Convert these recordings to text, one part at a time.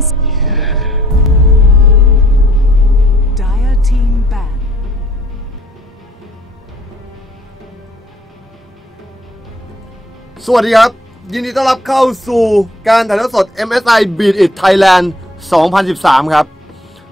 s- Dire team ban. สวัสดีครับ ยินดีต้อนรับเข้าสู่การถ่ายทอดสด MSI Beat It Thailand 2013 ครับ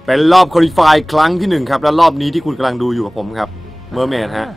เป็นรอบ qualify ครั้งที่1ครับ และรอบนี้ที่คุณกำลังดูอยู่กับผมครับ เมอร์เมดฮะ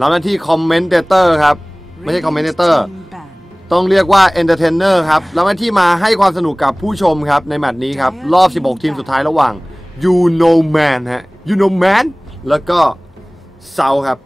รับหน้าที่ commentator ครับ ไม่ใช่ commenter ต้องเรียกว่า entertainer ครับรับหน้าที่มาให้ความสนุกกับผู้ชมครับ ในแมตช์นี้ครับ รอบ 16 ทีมสุดท้ายระหว่าง You No Man ฮะ You No Man แล้วก็ South ครับ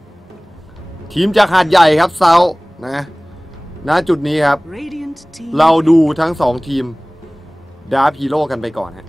ทีมจากหาดใหญ่ครับ South นะณจุดนี้ครับ Radiant team. เราดูทั้งสองทีม draft ฮีโร่กันไปก่อนฮะ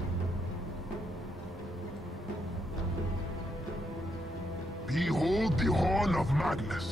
Behold the horn of Magnus.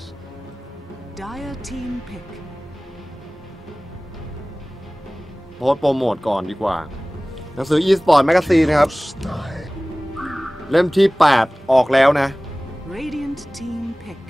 Dire team pick. พสต์โปรโมทก่อนดีกว่า หนังสือ eSport Magazine นะครับ Style. เล่มที่ 8 ออกแล้วนะ Radiant team pick.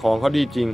ของเขาดีจริง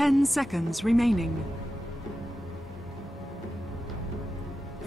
Ten seconds remaining.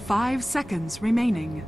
Five seconds remaining.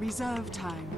Reserve time.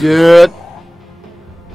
เจิด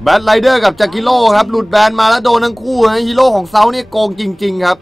แบทไรเดอร์กับจากิโร่ครับ หลุดแบนมาแล้วโดนทั้งคู่นะฮีโร่ของเซาเนี่ยโกงจริง ๆ ครับ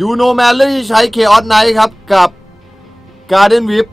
You No Man เลยใช้ Chaos Knight ครับกับ Guardian Wisp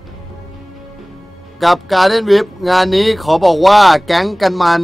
กับ Guardian Wisp งานนี้ขอบอกว่า gank กันมัน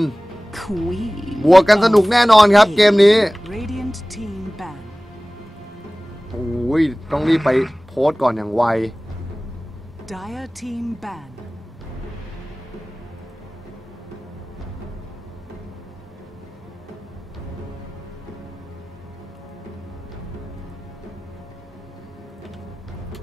Queen. บวกกันสนุกแน่นอนครับเกมนี้ Radiant team ban. โอ้ยต้องรีบไปโพสต์ก่อนอย่างไว Dire team ban.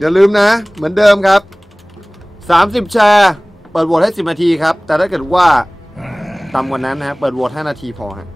อย่าลืมนะ เหมือนเดิมครับ 30 แชร์ เปิดโหวตให้ 10 นาทีครับ แต่ถ้าเกิดว่าต่ำกว่านั้นนะฮะ เปิดโหวต5นาทีพอฮะ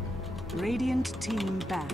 Radiant team ban.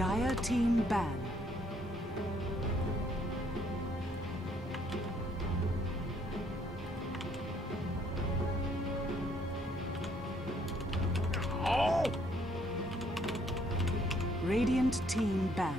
Dire team ban. 'Radiant team ban.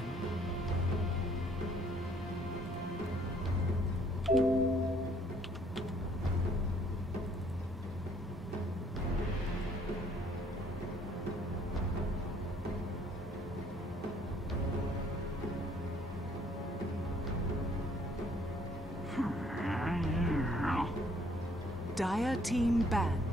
'Dire team ban.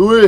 ลุย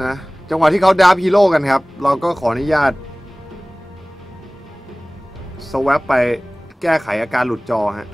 นะจังหวะที่เขา draft ฮีโร่กันครับ เราก็ขออนุญาต swap ไปแก้ไขอาการหลุดจอฮะ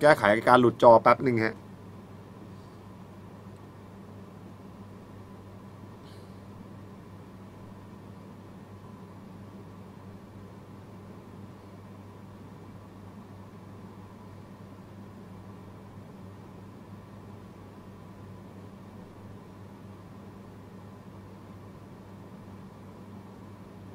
แก้ไขอาการหลุดจอแป๊บหนึ่งฮะ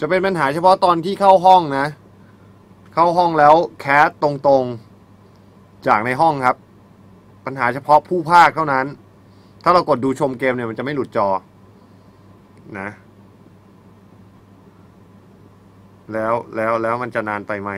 จะเป็นปัญหาเฉพาะตอนที่เข้าห้องนะ เข้าห้องแล้วแคสตรงๆ จากในห้องครับ ปัญหาเฉพาะผู้ภาคเท่านั้น ถ้าเรากดดูชมเกมเนี่ยมันจะไม่หลุดจอนะ แล้วแล้วแล้วมันจะนานไปไหม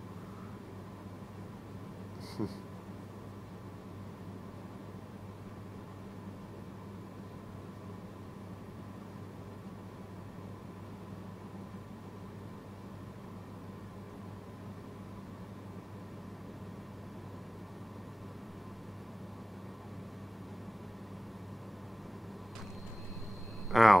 ถ อ้าว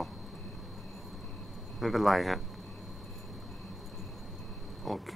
ไม่เป็นไรฮะ โอเค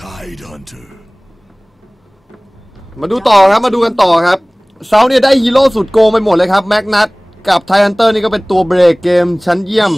Tide Hunter. มาดูต่อครับ มาดูกันต่อครับ เซาเนี่ยได้ฮีโร่สุดโกงไปหมดเลยครับ แม็กนัทกับ Tidehunter นี่ก็เป็นตัวเบรกเกมชั้นเยี่ยม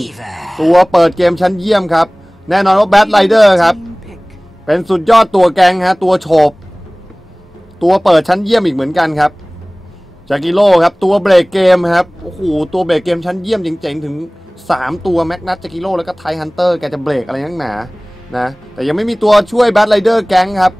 ตัวเปิดเกมชั้นเยี่ยมครับ แน่นอนว่า Batrider ครับ Team pick. เป็นสุดยอดตัว gank ฮะ ตัวโฉบตัวเปิดชั้นเยี่ยมอีกเหมือนกันครับ Jakiro ครับ ตัวเบรกเกมครับโอ้โหตัวเบรกเกมชั้นเยี่ยมจริงๆถึง 3 ตัว Magnus Jakiro แล้วก็ Tidehunter แกจะเบรกอะไรนักหนานะแต่ยังไม่มีตัวช่วย Batrider gank ครับ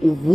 โอ้โห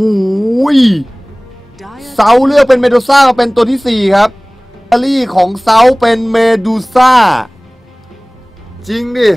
South เลือกเป็นเมดูซ่ามาเป็นตัวที่ 4 ครับ carry ของ South เป็นเมดูซ่าจริงดิ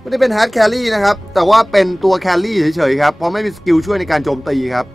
ไม่ได้เป็น hard carry นะครับ แต่ว่าเป็นตัว carry เฉยๆครับ เพราะไม่มี skill ช่วยในการโจมตีครับ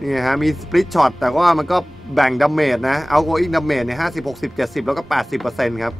นี่ฮะ มี Split Shot แต่ว่ามันก็แบ่ง damage นะ outgoing damage เนี่ยห้าสิบหกสิบเจ็ดสิบแล้วก็แปดสิบเปอร์เซ็นต์ครับ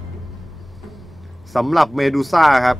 สำหรับเมดูซ่าครับ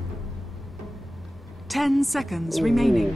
10 seconds remaining.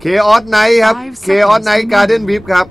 เคออสไนท์ครับ Five เคออสไนท์ seconds การ์เด้นวิปครับ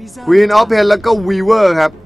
Reserve Queen ofฟเพ time. นแล้วก็ Weaver ครับอื้อหือ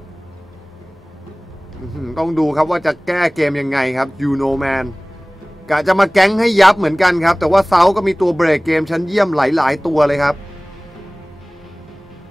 ต้องดูครับว่าจะแก้เกมยังไงครับ You No Man กะจะมา gank ให้ยับเหมือนกันครับ แต่ว่า South ก็มีตัวเบรกเกมชั้นเยี่ยมหลาย ๆ ตัวเลยครับ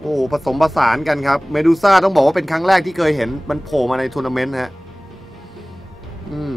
โอ้ผสมผสานกันครับ เมดูซ่าต้องบอกว่าเป็นครั้งแรกที่เคยเห็นมันโผล่มาในทัวร์นาเมนต์ฮะ อืม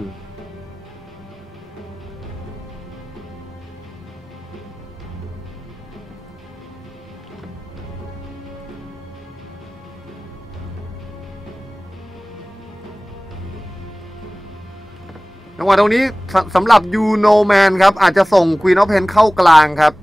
จังหวะตรงนี้สสำหรับ You No Man ครับ อาจจะส่งควีนอ f เพนเข้ากลางครับ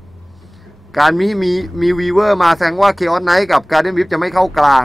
การมีมีมี Weaver มาแสดงว่า Chaos Knight กับ Guardian Wisp จะไม่เข้ากลาง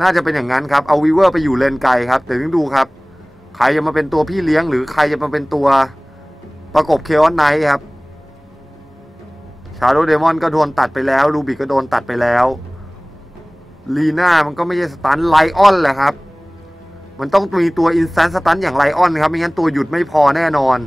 น่าจะเป็นอย่างนั้นครับ เอา Weaver ไปอยู่เลนไกลครับเดี๋ยวต้องดูครับ ใครจะมาเป็นตัวพี่เลี้ยง หรือใครจะมาเป็นตัวประกบ Chaos Knight ครับ Shadow Demon ก็โดนตัดไปแล้ว Rubick ก็โดนตัดไปแล้ว Lina มันก็ไม่ใช่ stun Lion แหละครับ มันต้องมีตัว instant stun อย่าง Lion ครับ ไม่งั้นตัวหยุดไม่พอแน่นอน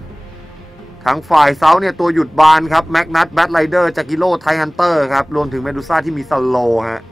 ทางฝ่าย South เนี่ยตัวหยุดบานครับ Magnus Batrider Jakiro Tidehunter ครับ รวมถึงเมดูซ่าที่มี slowฮะ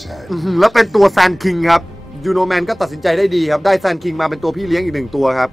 Sad. อื้อหือแล้วเป็นตัวแซนคิงครับยูโนแมนก็ตัดสินใจได้ดีครับ ได้แซนคิงมาเป็นตัวพี่เลี้ยงอีกหนึ่งตัวครับ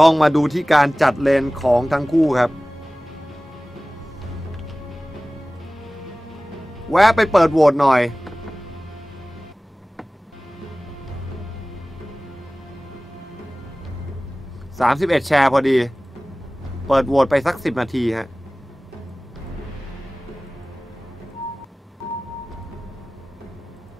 ต้องมาดูที่การจัดเลนของทั้งคู่ครับ แวะไปเปิดโหวตหน่อย 31 แชร์พอดี เปิดโหวตไปสัก 10 นาทีฮะ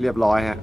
เรียบร้อยฮะ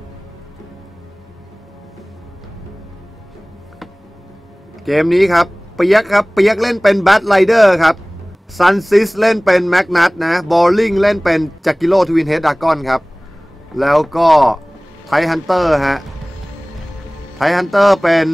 เกมนี้ครับ เปียกครับ เปียกเล่นเป็น Batrider ครับซันซิสเล่นเป็น Magnus นะบอลลิงเล่นเป็น Jakiro Twin Head Dragon ครับ แล้วก็ Tidehunter ฮะ Tidehunter เป็น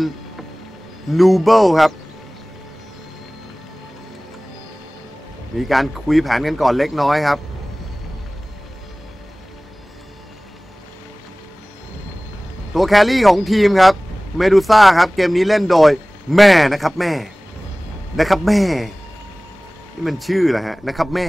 นูเบิลครับ มีการคุยแผนกันก่อนเล็กน้อยครับ ตัว carry ของทีมครับ เมดูซ่าครับ เกมนี้เล่นโดยแม่นะครับแม่ นะครับแม่ นี่มันชื่อเหรอฮะนะครับแม่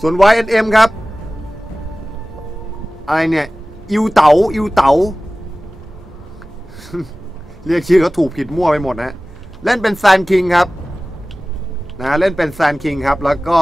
ส่วน YNM ครับ อะไรเนี่ย อิวเต๋าอิวเต๋า เรียกชื่อเขาถูกผิดมั่วไปหมดนะเล่นเป็น Sand King ครับนะเล่นเป็น Sand King ครับ แล้วก็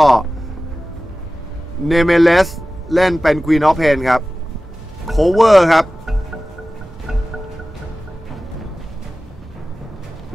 เนเมเลสเล่นเป็นควีนอ f เพนครับโคเวอร์ครับ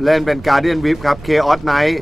เล่นเป็น Guardian Wisp ครับ Chaos Knight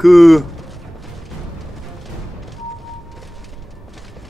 คือ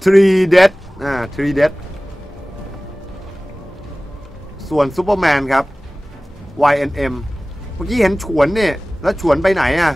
3 Dead อ่า3 Dead ส่วนซูเปอร์แมนครับ YNM เมื่อกี้เห็นฉวนเนี่ย แล้วฉวนไปไหนอะ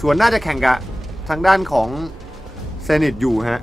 ฉวนน่าจะแข่งกับทางด้านของเซนิตอยู่ฮะ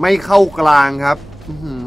ไม่เข้ากลางครับ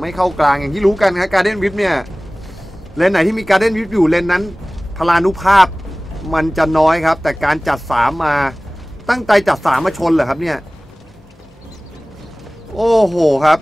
ไม่เข้ากลางอย่างที่รู้กันครับ Guardian Wisp เนี่ย เลนไหนที่มี Guardian Wisp อยู่เลนนั้นพลานุภาพมันจะน้อยครับ แต่การจัดสามมาตั้งใจจับสามมาชนเหรอครับเนี่ย โอ้โหครับ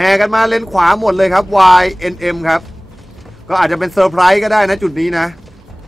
แห่กันมาเลนขวาหมดเลยครับ YNM ครับ ก็อาจจะเป็นเซอร์ไพรส์ก็ได้นะจุดนี้นะ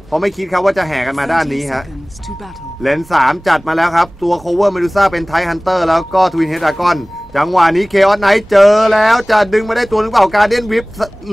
เพราะไม่คิดครับว่าจะแห่กันมาด้านนี้30ฮะ seconds to battle. lane สามจัดมาแล้วครับ ตัว carry Medusa เป็น Tidehunter แล้วก็ Twin Head Dragon จังหวะนี้ Chaos Knight เจอแล้วจะดึงมาได้ตัวหนึงเปล่า Guardian Wisp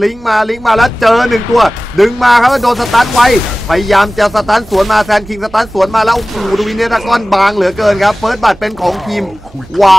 ลิงก์มาลิงก์มาแล้วเจอหนึ่งตัว ดึงมาครับแล้วโดน stun ไว้ พยายามจะ stun สวนมา Sand King stun สวนมาแล้วโอ้โห Twin Head Dragon บางเหลือเกินครับ first blood เป็นของทีม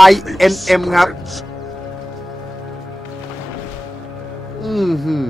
YNM ครับ อืมหืม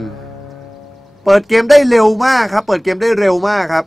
เปิดเกมได้เร็วมากครับ เปิดเกมได้เร็วมากครับ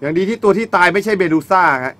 อย่างดีที่ตัวที่ตายไม่ใช่เบดูซ่าครับ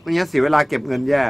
ไม่งั้นเสียเวลาเก็บเงินแย่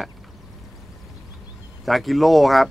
จากกิโลครับ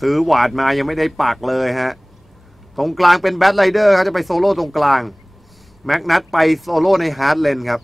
ซื้อหวาดมายังไม่ได้ปักเลยฮะ ตรงกลางเป็น Batrider ครับจะไปโซโล่ตรงกลาง Magnus ไปโซโล่ใน hard lane ครับ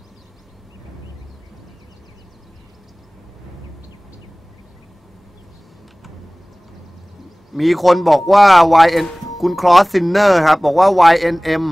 มีคนบอกว่า YN คุณครอสซินเนอร์ครับ บอกว่า YNM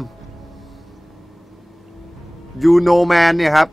ยูโนแมนเนี่ยครับ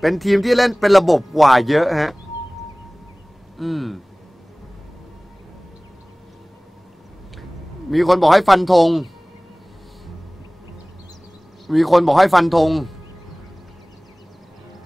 เป็นทีมที่เล่นเป็นระบบกว่าเยอะฮะ อืม มีคนบอกให้ฟันธง มีคนบอกให้ฟันธง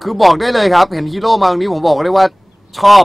คือบอกได้เลยครับ เห็นฮีโร่มาตรงนี้ผมบอกได้ว่าชอบ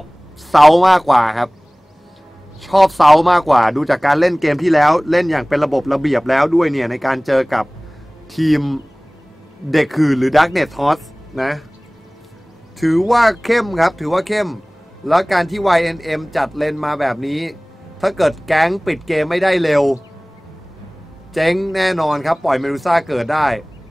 เซามากกว่าครับ ชอบเซามากกว่า ดูจากการเล่นเกมที่แล้วเล่นอย่างเป็นระบบระเบียบแล้วด้วยเนี่ย ในการเจอกับทีมเด็กหื่นหรือ Darknet Horse นะ ถือว่าเข้มครับ ถือว่าเข้ม แล้วการที่ YNM จัดเลนมาแบบนี้ ถ้าเกิด gank ปิดเกมไม่ได้เร็ว เจ๊งแน่นอนครับ ปล่อยเมรูซ่าเกิดได้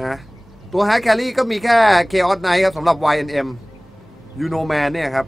นะตัวฮ a ร์ c แครี่ก็มีแค่ Chaos Knight ครับสำหรับ YNM y u n o m a n เนี่ยครับ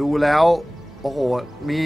ดูแล้ว โอ้โห มี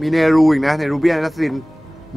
มี Neru อีกนะ Nerubian Assassin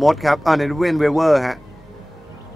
มดครับอ่า Nerubian Weaver ฮะ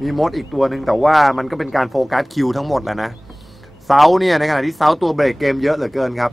มีมดอีกตัวหนึ่งแต่ว่ามันก็เป็นการโฟกัส kill ทั้งหมดแล้วนะ South เนี่ยในขณะที่ South ตัวเบรกเกมเยอะเหลือเกินครับ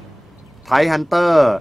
Tidehunter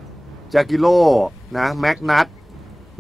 Jakiro นะ Magnus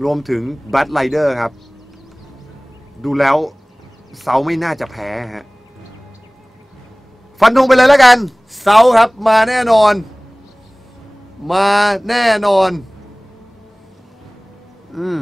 รวมถึง Batrider ครับ ดูแล้ว South ไม่น่าจะแพ้ฮะฟันธงไปเลยแล้วกัน South ครับมาแน่นอน มาแน่นอน อืม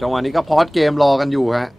จังหวะนี้ก็พอดเกมรอกันอยู่ฮะ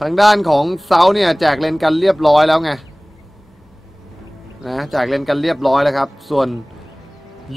ทางด้านของเซาเนี่ยแจกเลนกันเรียบร้อยแล้วไง นะแจกเลนกันเรียบร้อยแล้วครับ ส่วน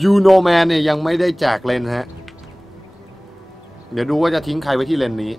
ยูโนแมนเนี่ยยังไม่ได้แจกเลนฮะ เดี๋ยวดูว่าจะทิ้งใครไว้ที่เลนนี้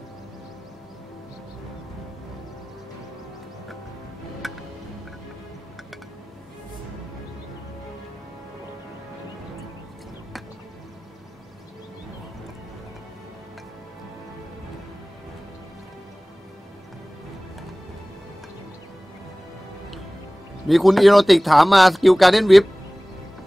มีคุณอีโรติกถามมา skill Guardian Wisp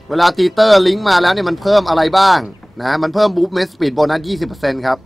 เวลา Tether link มาแล้วเนี่ยมันเพิ่มอะไรบ้าง นะมันเพิ่ม movement speed โบนัส 20%ครับ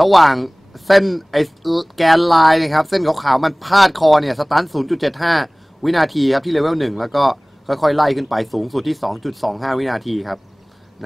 ระหว่างเส้นไอแกนไลน์นะครับ เส้นขาวๆ มันพาดคอเนี่ย stun 0.75 วินาทีครับ ที่เลเวล1แล้วก็ค่อยๆ ไล่ขึ้นไปสูงสุดที่ 2.25 วินาทีครับ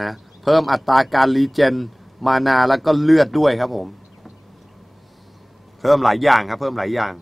นะเพิ่มอัตราการ regen mana แล้วก็เลือดด้วยครับผม เพิ่มหลายอย่างครับ เพิ่มหลายอย่าง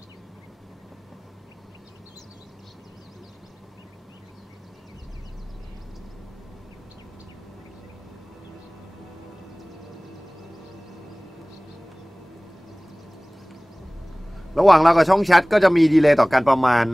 ระหว่างเรากับช่องแชทก็จะมีดีเลย์ต่อกันประมาณ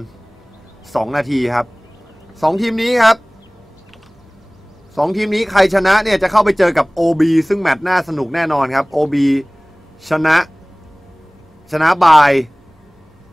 2 นาทีครับ2ทีมนี้ครับ2ทีมนี้ใครชนะเนี่ยจะเข้าไปเจอกับ OB ซึ่งแมตช์น่าสนุกแน่นอนครับ OB ชนะ ชนะ bye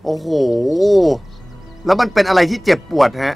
โอ้โห แล้วมันเป็นอะไรที่เจ็บปวดฮะ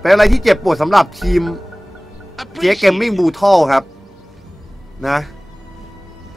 เป็นอะไรที่เจ็บปวดสำหรับทีมเจ๊เกมมิ่งบูทัลครับ นะ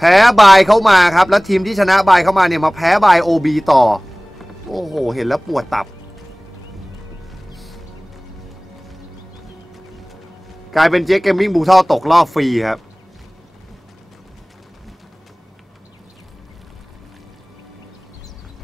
พ้บายเข้ามาครับ แล้วทีมที่ชนะบายเข้ามาเนี่ยมาแพ้บายโอบีต่อ โอ้โห เห็นแล้วปวดตับ กลายเป็นเจ๊เกมมิ่งบูทัลตกรอบฟรีครับ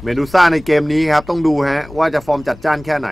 เมดูซ่าในเกมนี้ครับ ต้องดูฮะ ว่าจะฟอร์มจัดจ้านแค่ไหน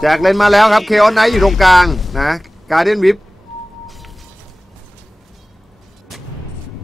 แจกเลนมาแล้วครับ Chaos Knight อยู่ตรงกลางนะ Guardian Wisp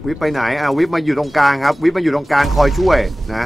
Wisp ไปไหนอะ Wisp มาอยู่ตรงกลางครับ Wisp มาอยู่ตรงกลางคอยช่วยนะ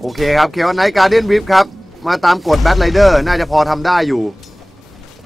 โอเคครับ Chaos Knight Guardian Wisp ครับ มาตามกฎ Batrider น่าจะพอทำได้อยู่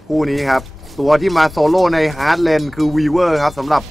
คู่นี้ครับ ตัวที่มาโซโล่ใน hard lane คือ Weaver ครับสำหรับ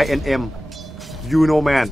YNM You Know Man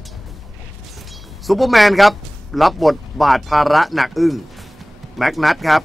ซูเปอร์แมนครับ รับบทบาทภาระหนักอึ้ง Magnus ครับ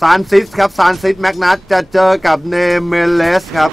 ซานซิสครับซานซิส Magnus จะเจอกับเนเมเลสครับ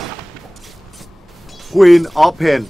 Queen of Pain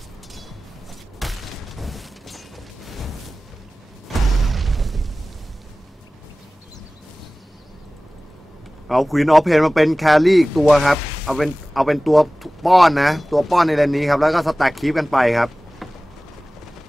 เอา Queen of Pain มาเป็นแครี่อีกตัวครับ เอาเป็นเอาเป็นตัวป้อนนะ ตัวป้อนในเรนนี้ครับ แล้วก็สแต็กคีปกันไปครับ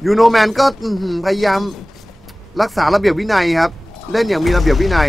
ยูโนแมนก็พยายามรักษาระเบียบวินัยครับ เล่นอย่างมีระเบียบวินัย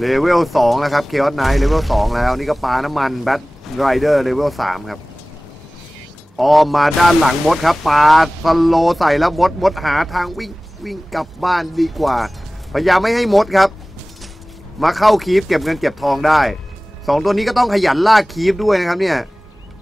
level 2แล้วครับ Chaos Knight level 2แล้วนี่ก็ปาน้ำมัน Batrider level 3ครับอ้อมมาด้านหลังมดครับปา slow ใส่แล้วมดมดหาทางวิ่งวิ่งกลับบ้านดีกว่า พยายามไม่ให้มดครับ มาเข้า creep เก็บเงินเก็บทองได้สองตัวนี้ก็ต้องขยันล่า creep ด้วยนะครับเนี่ย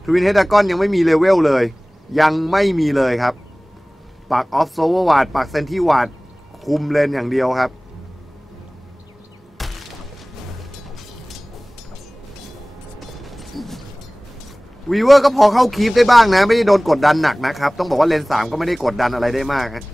Twin Head Dragon ยังไม่มีเลเวลเลย ยังไม่มีเลยครับปัก observer ward ปัก sentry wardคุมเลนอย่างเดียวครับ Weaver ก็พอเข้า creep ได้บ้างนะ ไม่ได้โดนกดดันหนักนะครับ ต้องบอกว่าเลนสามก็ไม่ได้กดดันอะไรได้มากฮะ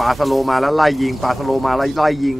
ปา slow มาแล้วไล่ยิงปา slow มาแล้วไล่ยิง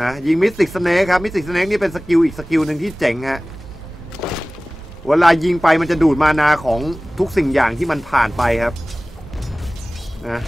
นะยิง Mystic Snake ครับ Mystic Snake นี่เป็น skill อีก skill หนึ่งที่เจ๋งฮะเวลายิงไปมันจะดูด mana ของทุกสิ่งอย่างที่มันผ่านไปครับนะ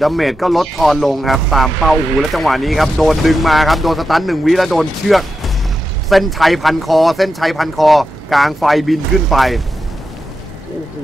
ดาเมจก็ลดทอนลงครับ ตามเป้าหูแล้วจังหวะนี้ครับ โดนดึงมาครับ โดนสตันหนึ่งวิแล้วโดนเชือก เส้นชัยพันคอ เส้นชัยพันคอ กลางไฟบินขึ้นไปโอ้โห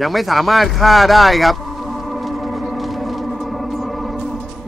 ยังไม่สามารถฆ่าได้ครับ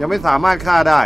ยังไม่สามารถฆ่าได้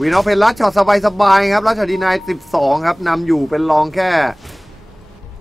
Queen of Pain last shot สบายๆครับ last shot deny 12 ครับนำอยู่เป็นรองแค่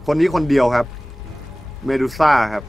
คนนี้คนเดียวครับ เมดูซ่าครับ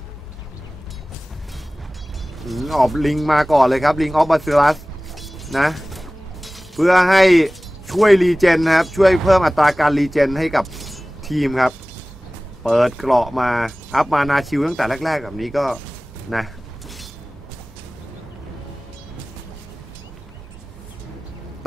ออก Ring มาก่อนเลยครับ Ring of Basilius นะเพื่อให้ช่วย regen นะครับช่วยเพิ่มอัตราการ regen ให้กับทีมครับ เปิดเกราะมาอัพ mana ชิวตั้งแต่แรก ๆ แบบนี้ก็นะ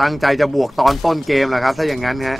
ตั้งใจจะบวกตอนต้นเกมแหละครับ ถ้าอย่างนั้นฮะ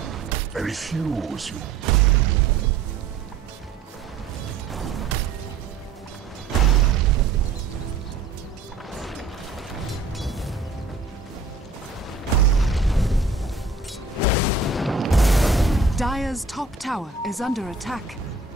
Dire's top tower is under attack.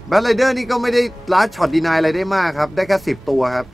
Batrider นี่ก็ไม่ได้ last shot deny อะไรได้มากครับ ได้แค่สิบตัวครับ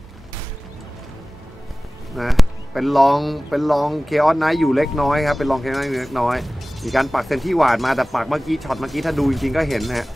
นะเป็นรองเป็นรอง Chaos Knight อยู่เล็กน้อยครับ เป็นรอง Chaos Knight อยู่เล็กน้อย มีการปัก sentry ward มาแต่ปักเมื่อกี้ช็อตเมื่อกี้ถ้าดูจริงๆก็เห็นนะฮะ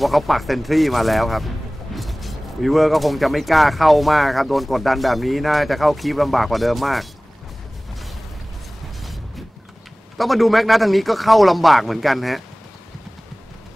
ว่าเขาปัก sentry มาแล้วครับ Weaver ก็คงจะไม่กล้าเข้ามากครับ โดนกดดันแบบนี้น่าจะเข้า creep ลำบากกว่าเดิมมาก ต้องมาดู Magnus ทางนี้ก็เข้าลำบากเหมือนกันฮะ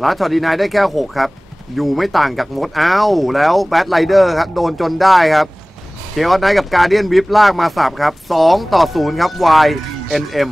last shot deny ได้แค่6ครับอยู่ไม่ต่างจากมดอ้าวแล้ว Batrider ครับโดนจนได้ครับเคออสไนกับการเดียนวิฟลากมาสับครับ2ต่อ0ครับ YNM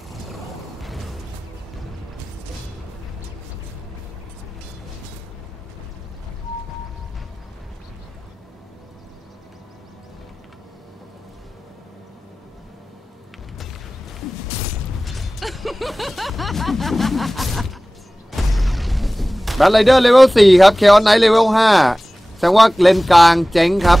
Batrider level 4ครับ Chaos Knight level 5แสดงว่าเลนกลางเจ๊งครับ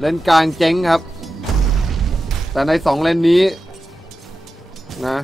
เลนกลางเจ๊งครับ แต่ใน 2 เลนนี้นะ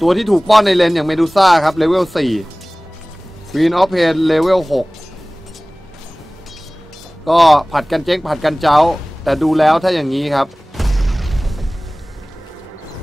ตัวที่ถูกป้อนในเลนอย่างเมดูซ่าครับ level 4 Queen of Pain level 6ก็ผลัดกันเจ๊งผลัดกันเจ๊า แต่ดูแล้วถ้าอย่างนี้ครับ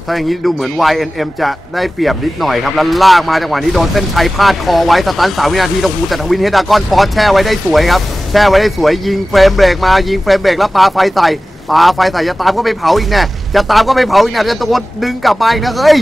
ถ้าอย่างนี้ดูเหมือน YNM จะได้เปรียบนิดหน่อยครับ แล้วลากมาจังหวะนี้โดนเส้นชัยพาดคอไว้สตันสามวินาทีโอ้โหแต่ทวินเฮดากอนฟอสแช่ไว้ได้สวยครับ แช่ไว้ได้สวยยิงเฟรมเบรกมายิงเฟรมเบรกแล้วปาไฟใส่ปาไฟใส่จะตามก็ไปเผาอีกแน่จะตามก็ไปเผาอีกแน่จะตะโกนดึงกลับมาอีกนะเฮ้ย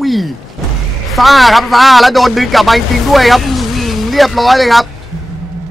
วิซ่าครับซ่าแล้วโดนดึงกลับมาจริงด้วยครับเรียบร้อยเลยครับ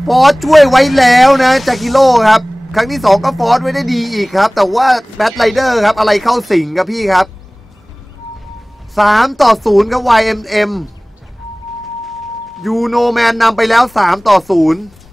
ฟอสช่วยไว้แล้วนะจากิโลครับ ครั้งที่ 2 ก็ frost ไว้ได้ดีอีกครับ แต่ว่า Batrider ครับ อะไรเข้าสิงครับพี่ครับ 3 ต่อ 0 ครับ YMM ยูโนแมนนำไปแล้ว 3 ต่อ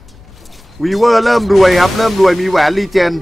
0 Weaver เริ่มรวยครับ เริ่มรวยมีแหวน regen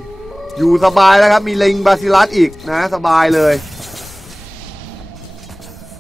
อยู่สบายแล้วครับ มี Ring Basilius อีกนะ สบายเลย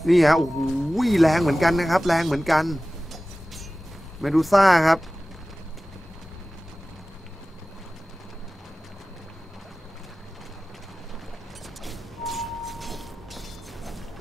นี่ฮะโอ้โหแรงเหมือนกันนะครับ แรงเหมือนกัน เมดูซ่าครับ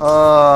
เออ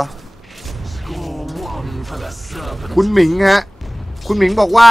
คุณหมิงฮะ คุณหมิงบอกว่า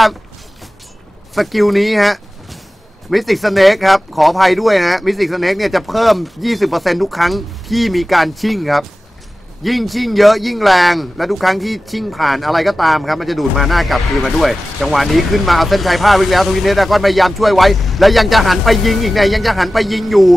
skill นี้ฮะ Mystic Snake ครับ ขออภัยด้วยนะ Mystic Snake เนี่ยจะเพิ่ม 20%ทุกครั้งที่มีการชิ่งครับ ยิ่งชิ่งเยอะยิ่งแรง และทุกครั้งที่ชิ่งผ่านอะไรก็ตามครับ มันจะดูด mana กลับคืนมาด้วย จังหวะนี้ขึ้นมาเอาเส้นชัยผ้าวิ่งแล้ว Twin Head ก็พยายามช่วยไว้ แล้วยังจะหันไปยิงอีกไงยังจะหันไปยิงอยู่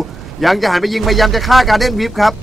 ยังจะหันไปยิงพยายามจะฆ่า Guardian Wisp ครับ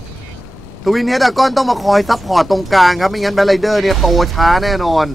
Twin Head Dragon ต้องมาคอย support ตรงกลางครับ ไม่งั้น Batrider เนี่ยโตช้าแน่นอน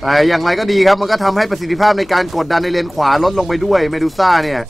แต่อย่างไรก็ดีครับ มันก็ทำให้ประสิทธิภาพในการกดดันในเลนขวาลดลงไปด้วย เมดูซ่าเนี่ย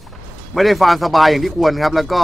ไม่ได้ฟาร์สบายอย่างที่ควรครับ แล้วก็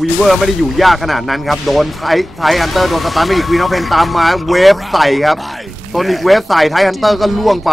วีเวอร์ไม่ได้อยู่ยากขนาดนั้นครับ โดนไทไทฮันเตอร์โดนสตาร์ไม่อีกวีนอเพนตามมาเวฟใส่ครับโซนิกเวฟใส่ไทฮันเตอร์ก็ล่วงไป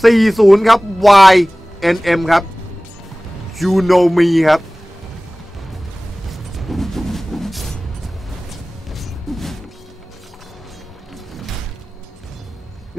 40 ครับ YNM ครับ You know me ครับ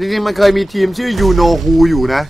จริงๆมันเคยมีทีมชื่อ You know who อยู่นะ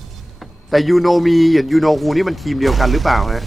แต่ You know me กับ You know who นี่มันทีมเดียวกันหรือเปล่าฮะ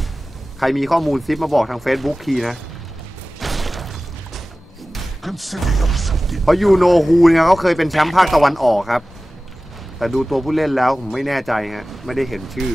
ใครมีข้อมูลซิปมาบอกทาง Facebook ทีนะ เพราะ You know who เนี่ยเขาเคยเป็นแชมป์ภาคตะวันออกครับ แต่ดูตัวผู้เล่นแล้วผมไม่แน่ใจฮะไม่ได้เห็นชื่อ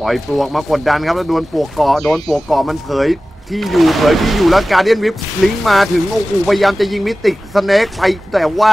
ปล่อยปลวกมากดดันครับแล้วโดนปลวกเกาะโดนปลวกเกาะมันเผย ที่อยู่เผยที่อยู่แล้วการเดียนวิปลิงมาถึงโอ้โหพยายามจะยิงมิติกสเนกไปแต่ว่า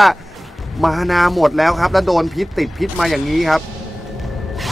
มานาหมดแล้วครับ แล้วโดนพิษติดพิษมาอย่างนี้ครับ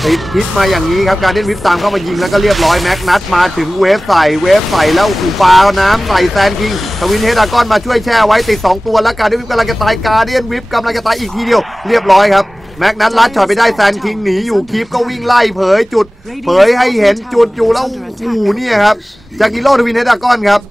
ติดพิษมาอย่างนี้ครับการเล่นวิปตามเข้ามายิงแล้วก็เรียบร้อยแม็กนัทมาถึงเวฟใส่เวฟใส่แล้วอูปาน้ำใส่แซนคิงทวินเฮดากอนมาช่วยแช่ไว้ติด 2 ตัวแล้วการเดียนวิปกำลังจะตายการเดียนวิปกำลังจะตายอีกทีเดียวเรียบร้อยครับ แม็กนัทลัดช็อตไปได้แซนคิงหนีอยู่คีปก็วิ่งไล่เผยจุด เผยให้เห็นจุดอยู่แล้วโอ้โหเนี่ยครับจากกิโลทวินเฮดากอนครับ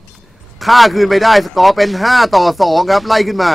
ฆ่าคืนไปได้สกอร์เป็น 5 ต่อ 2 ครับ ไล่ขึ้นมา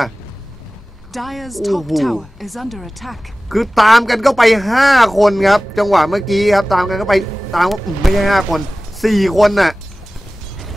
Dyer's Ooh. top tower is under attack. คือตามกันก็ไป 5 คนครับ จังหวะเมื่อกี้ครับ ตามกันก็ไปตามว่าอืมไม่ใช่ 5 คน 4 คนน่ะ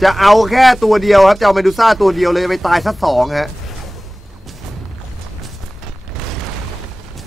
จะเอาแค่ตัวเดียวครับ จะเอาเมดูซ่าตัวเดียวเลยไปตายสักสองฮะ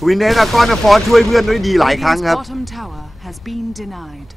วินเนสก้อนฟอร์ช่วยเพื่อนด้วยดีหลายครั้ง Radiant's ครับ bottom tower has been denied.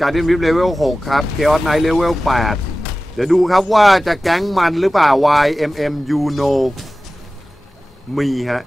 Guardian Wisp level 6ครับ Chaos Knight level 8เดี๋ยวดูครับว่าจะ gank มันหรือเปล่า YNM You No Man ฮะ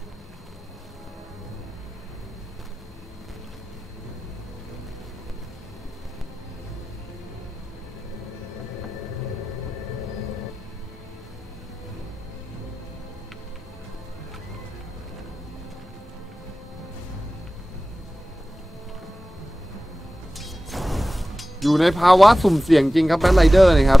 อยู่ในภาวะสุ่มเสี่ยงจริงครับแบทไรเดอร์นะครับ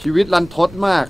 ชีวิตรันทดมาก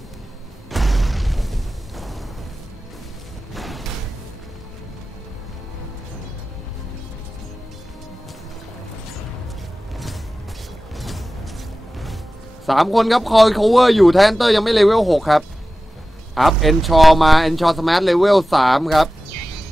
สามคนครับคอย cover อยู่แทนเตอร์ยังไม่เลเวล6ครับ อัพเอนชอมาเอนชอสมาร์ทเลเวล3ครับ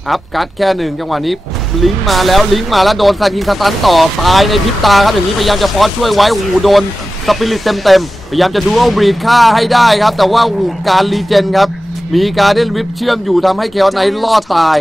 อัพกัดแค่หนึ่งจังหวะนี้ blink มาแล้ว blink มาแล้วโดน Sand King stun ต่อตายในพริบตาครับอย่างนี้พยายามจะ force ช่วยไว้โอ้โหโดนสปิริตเต็มๆพยายามจะ Dual Breath ฆ่าให้ได้ครับ แต่ว่าโอ้โหการ regen ครับมี Guardian Wisp เชื่อมอยู่ทำให้ Chaos Knight รอดตาย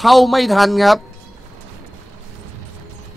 เข้าไม่ทันครับ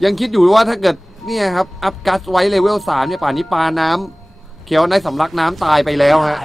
ยังคิดอยู่ว่าถ้าเกิดเนี่ยครับอัพ Gush ไว้เลเวลสามเนี่ยป่านนี้ปลาน้ำเขียวในสำลักน้ำตายไปแล้วฮะ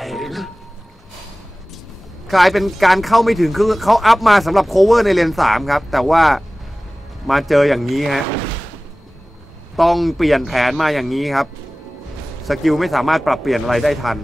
กลายเป็นการเข้าไม่ถึงคือเขาอัพมาสำหรับ cover ในเลนสามครับ แต่ว่ามาเจออย่างนี้ฮะ ต้องเปลี่ยนแผนมาอย่างนี้ครับ สกิลไม่สามารถปรับเปลี่ยนอะไรได้ทัน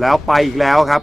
แล้วไปอีกแล้วครับ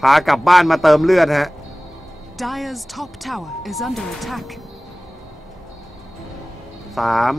พากลับบ้านมาเติมเลือดฮะ Dire's top tower is under attack. สาม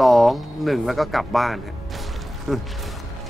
สองหนึ่งแล้วก็กลับบ้านฮะ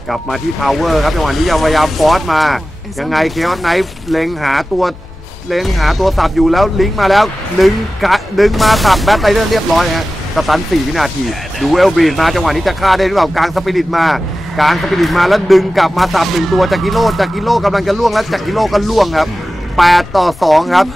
กลับมาที่ tower ครับจังหวะนี้พยายาม force มา ยังไง Chaos Knight เล็งหาตัวเล็งหาตัวสับอยู่แล้ว blink มาแล้วดึงกะดึงมาสับ Batrider เรียบร้อยฮะ stun 4 วินาที Dual Breath มาจังหวะนี้จะฆ่าได้หรือเปล่ากลางสปิริตมากลางสปิริตมาแล้วดึงกลับมาสับหนึ่งตัวจากกิโลจากกิโลกำลังจะล่วงแล้วจากกิโลก็ล่วงครับ 8 ต่อ 2 ครับ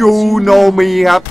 ยูโนมีครับ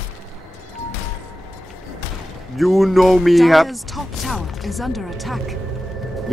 ยูโนมีครับ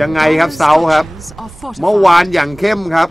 ยังไงครับ Dyer's เซาครับ structures are fortified. เมื่อวานอย่างเข้มครับ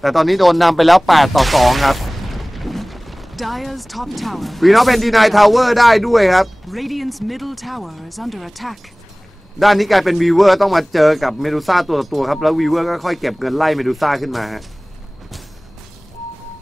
แต่ตอนนี้โดนนำไปแล้ว 8 ต่อ 2 ครับ Dyer's top tower. วีนอเป็นดีนายทาวเวอร์ได้ด้วยครับ Radiant's middle tower is under attack. ด้านนี้กลายเป็นวีเวอร์ต้องมาเจอกับเมดูซ่าตัวต่อตัวครับ แล้ววีเวอร์ก็ค่อยเก็บเงินไล่เมดูซ่าขึ้นมาฮะ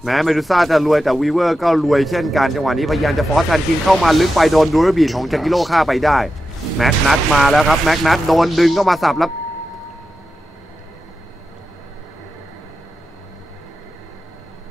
แม้เมดูซ่าจะรวยแต่วีเวอร์ก็รวยเช่นกันจังหวะนี้พยายามจะฟอสทันคิงเข้ามาลึกไปโดนดูรบีดของจักิโลฆ่าไปได้Magnus มาแล้วครับ Magnus โดนดึงเข้ามาสับแล้ว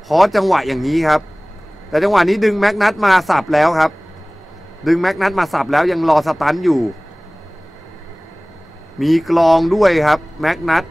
พอจังหวะอย่างนี้ครับ แต่จังหวะนี้ดึง Magnus มาสับแล้วครับ ดึง Magnus มาสับแล้วยังรอ stun อยู่ มีกลองด้วยครับ Magnus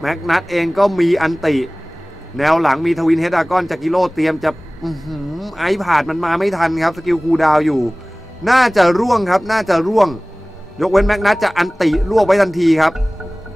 Magnus เองก็มี ulti แนวหลังมีทวินเฮดากอนจากกิโลเตรียมจะอื้อหือไอผาดมันมาไม่ทันครับ สกิลคูดาวอยู่ น่าจะร่วงครับ น่าจะร่วง ยกเว้นแม็กนัทจะอันติร่วบไว้ทันทีครับ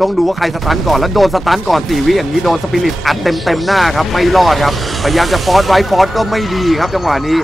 ต้องดูว่าใครสตันก่อนแล้วโดนสตันก่อนสี่วิอย่างนี้โดนสปิริตอัดเต็มเต็มหน้าครับไม่รอดครับพยายามจะฟอสไว้ฟอสก็ไม่ดีครับ จังหวะนี้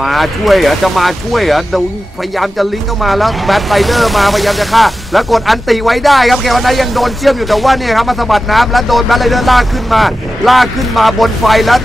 มาช่วยเหรอจะมาช่วยเหรอเดยวพยายามจะลิงก์เข้ามาแล้วแบทไ i เดอร์มาพยายามจะฆ่า แล้วกดอันติไว้ได้ครับแกวันนั้นยังโดนเชื่อมอยู่แต่ว่าเนี่ยครับมาสะบัดน้ำแล้วโดนแบทไ i เดอร์ลากขึ้นมา ลากขึ้นมาบนไฟแล้ว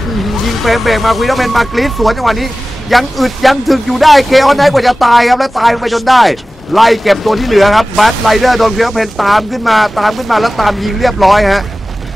ยิงเฟรมเบรกมาคุยแล้วเป็นมากรีดสวนจังหวะนี้ ยังอึดยังถึกอยู่ได้เคออนไนกว่าจะตายครับแล้วตายไปจนได้ ไล่เก็บตัวที่เหลือครับแบทไ i เดอร์โดนเฟียเพนตามขึ้นมาตามขึ้นมาแล้วตามยิงเรียบร้อยฮะ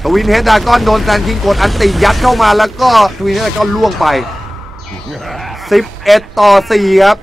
ทวินเฮดดาก้อนโดนแซนคิงกดอันติยัดเข้ามาแล้วก็ทวินเฮดดากอนล่วงไป 11 ต่อ 4 ครับ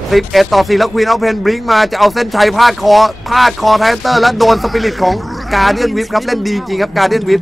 11 ต่อ 4 แล้วควีนเอาเพนบริงมาจะเอาเส้นชัยพาดคอพาดคอไทเตอร์ แล้วโดนสปิริตของการเดียนวิฟครับ เล่นดีจริงครับการเดียนวิฟ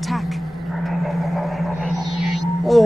โอ้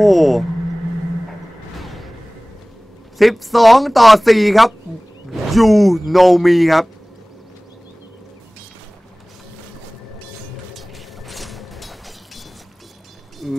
12 ต่อ 4 ครับ ยูโนมีครับ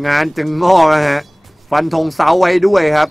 งานจะงอกนะฮะ ฟันธงเสาไว้ด้วยครับ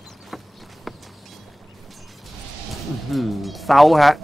เสาฮะ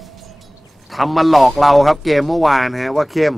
ทำมาหลอกเราครับเกมเมื่อวานฮะว่าเข้ม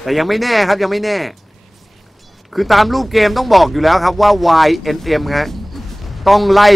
แต่ยังไม่แน่ครับยังไม่แน่ คือตามรูปเกมต้องบอกอยู่แล้วครับว่า YNM ฮะต้องไล่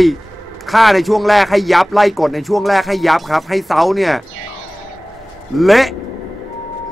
ฆ่าในช่วงแรกให้ยับไล่กดในช่วงแรกให้ยับครับ ให้เซาเนี่ยเละ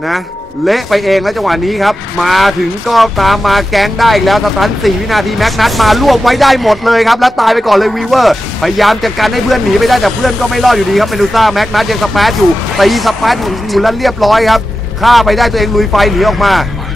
นะเละไปเองแล้วจังหวะนี้ครับ มาถึงก็ตามมาแก๊งได้อีกแล้วสตัน 4 วินาทีแม็กนัทมารวบไว้ได้หมดเลยครับ แล้วตายไปก่อนเลยวีเวอร์พยายามจะกันให้เพื่อนหนีไปได้แต่เพื่อนก็ไม่รอดอยู่ดีครับเมนูซ่าแม็กนัทยังสเปซอยู่ตีสเปซอยู่อยู่แล้วเรียบร้อยครับฆ่าไปได้ตัวเองลุยไฟหนีออกมา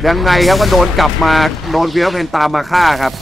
ยังไงครับก็โดนกลับมาโดนเฟียร์เพนตามมาฆ่าครับ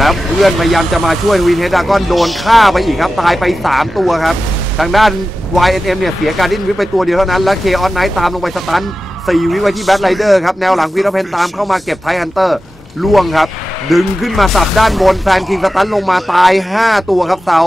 แล้วเพื่อนพยายามจะมาช่วยวินเฮดากอนโดนฆ่าไปอีกครับ ตายไป 3 ตัวครับ ทางด้าน YNM เนี่ยเสียการดิ้นวิไปตัวเดียวเท่านั้น แล้วเคออนไนท์ตามลงไปสตัน4วิไว้ที่แบ็คไรเดอร์ครับ แนวหลังวีรเพนตามเข้ามาเก็บไทฮันเตอร์ล่วงครับ ดึงขึ้นมาสับด้านบนแฟนคิงสตันลงมาตาย 5 ตัวครับเซา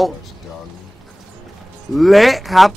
เละครับ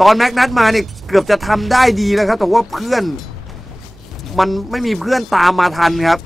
ตอนแม็กนัทมาเนี่ยเกือบจะทำได้ดีนะครับ แต่ว่าเพื่อน มันไม่มีเพื่อนตามมาทันครับ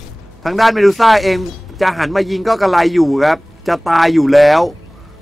ทางด้านเมดูซ่าเอง จะหันมายิงก็กระไรอยู่ครับ จะตายอยู่แล้ว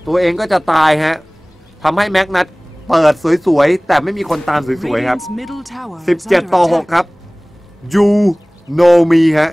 ตัวเองก็จะตายฮะทำให้แม็กนัทเปิดสวยๆ แต่ไม่มีคนตามสวยๆครับ Radiant's middle tower is 17 under ต่อ attack. 6ครับยูโนมีฮะ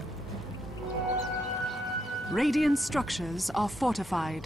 Radiant structures are fortified.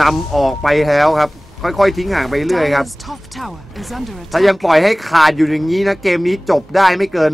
นำออกไปแล้วครับ ค่อยๆ ทิ้งห่างไปเรื่อยครับ Dyer's top tower is under ถ้ายัง attack. ปล่อยให้ขาดอยู่อย่างนี้นะ เกมนี้จบได้ไม่เกิน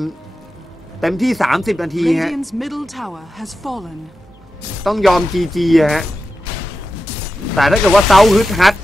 เต็มที่ 30 นาทีฮะ Radiant's middle tower has fallen. ต้องยอม GG อะฮะ แต่ถ้าเกิดว่าเซาฮึดฮัด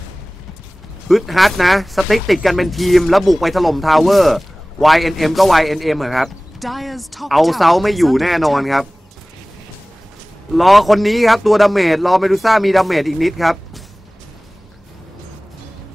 ฮึดฮัดนะ stick ติดกันเป็นทีม แล้วบุกไปถล่ม tower YNM ก็ YNM อะครับ Dire's top เอา tower เซาไม่อยู่ is under แน่นอน attack. ครับ รอคนนี้ครับตัว damage รอเมดูซ่ามี damage อีกนิดครับ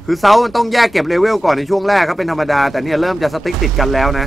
คือเซามันต้องแยกเก็บเลเวลก่อนในช่วงแรกครับเป็นธรรมดา แต่เนี่ยเริ่มจะ stick ติดกันแล้วนะ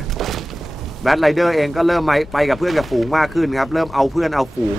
Batrider เองก็เริ่มไปกับเพื่อนกับฝูงมากขึ้นครับ เริ่มเอาเพื่อนเอาฝูง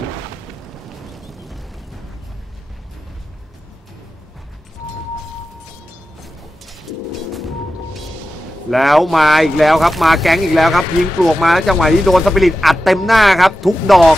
แล้วมาอีกแล้วครับมาแก๊งอีกแล้วครับยิงปลวกมาแล้วจังหวะนี้โดนสปิริตอัดเต็มหน้าครับ ทุกดอก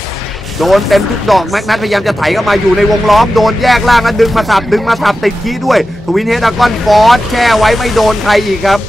โดนเต็มทุกดอกแม็กนัทพยายามจะไถเข้ามาอยู่ในวงล้อมโดนแยกล่างแล้วดึงมาสับดึงมาสับติดขี้ด้วย ทวินเฮดากอนฟอสแช่ไว้ไม่โดนใครอีกครับ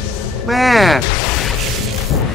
แม่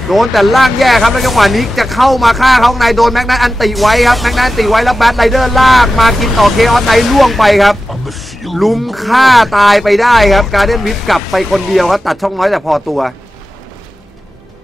โดนแต่ล่างแย่ครับแล้วจังหวะนี้จะเข้ามาฆ่าเขาข้างในโดนแม็กนัทอันติไว้ครับแม็กนัทอันติไว้แล้วแบทไรเดอร์ลากมากินต่อเคออสไนล่วงไปครับ On the field. ลุมฆ่าตายไปได้ครับ Guardian Wisp กลับไปคนเดียวครับ ตัดช่องน้อยแต่พอตัว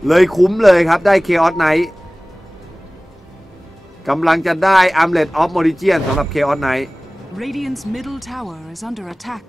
เลยคุ้มเลยครับได้ Chaos Knight กำลังจะได้ Armlet of Mordiggian สำหรับ Chaos Knight Radiant's middle tower is under attack.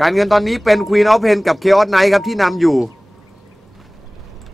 การเงินตอนนี้เป็น Queen of Pain กับ Chaos Knight ครับที่นำอยู่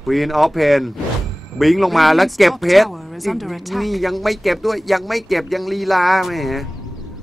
Queen of Pain blink ลงมาแล้วเก็บเพชรนี่ยังไม่เก็บด้วยยังไม่เก็บยังลีลาแหม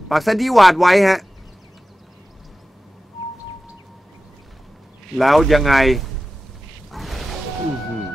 ปักเส้นที่หวาดไว้ฮะ แล้วยังไงอื้อหือ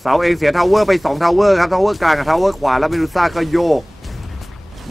เสาเองเสียทาวเวอร์ไป2ทาวเวอร์ครับทาวเวอร์กลางกับทาวเวอร์ขวาแล้วเมดูซ่าก็โยก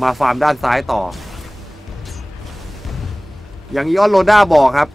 มาฟาร์มด้านซ้ายต่อ อย่างยอดโรด้าบอกครับ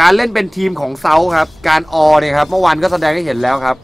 การเล่นเป็นทีมของเซาครับ การออเนี่ยครับ เมื่อวานก็แสดงให้เห็นแล้วครับ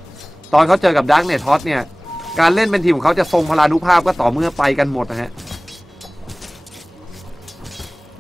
ตอนเขาเจอกับดักเนทฮอตเนี่ย การเล่นเป็นทีมของเขาจะทรงพลานุภาพก็ต่อเมื่อไปกันหมดนะฮะ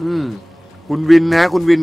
อืม คุณวินนะ คุณวิน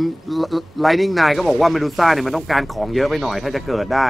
ไลนิ่งนายก็บอกว่าเมดูซ่าเนี่ยมันต้องการของเยอะไปหน่อยถ้าจะเกิดได้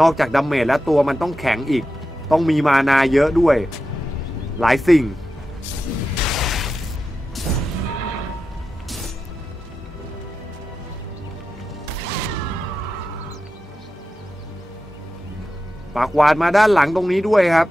นอกจาก damage แล้วตัวมันต้องแข็งอีก ต้องมี mana เยอะด้วย หลายสิ่ง ปากหวานมาด้านหลังตรงนี้ด้วยครับ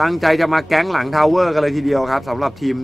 ตั้งใจจะมา gank หลัง tower กันเลยทีเดียวครับสำหรับทีม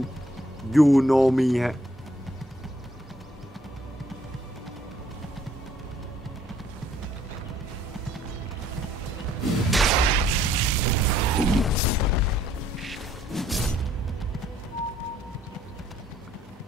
You No Me ฮะ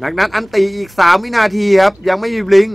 Magnus ulti อีก 3 วินาทีครับ ยังไม่มี blink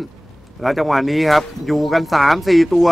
แล้วจังหวะนี้ครับ อยู่กัน 3-4 ตัว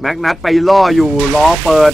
แม็กนัทไปล่ออยู่รอเปิด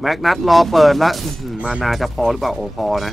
แม็กนัทรอเปิดแล้วอื้อหือมานาจะพอหรือเปล่าโอพอนะ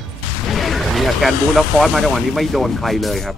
มีอาการบูทแล้วฟอสมาจังหวะนี้ไม่โดนใครเลยครับ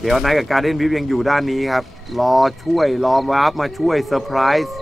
เดี๋ยวไนท์กับการเด่นวิฟยังอยู่ด้านนี้ครับ รอช่วยรอวาร์ปมาช่วยเซอร์ไพรส์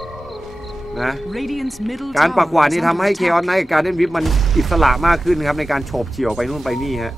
นะ Radiant's middle การ tower ปักหวาน is นี่ทำ under ให้เคออ attack. สไนท์กับการเด่นวิฟมันอิสระมากขึ้นครับในการโฉบเฉี่ยวไปนู่นไปนี่ฮะ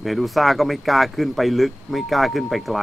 เมดูซ่าก็ไม่กล้าขึ้นไปลึกไม่กล้าขึ้นไปไกล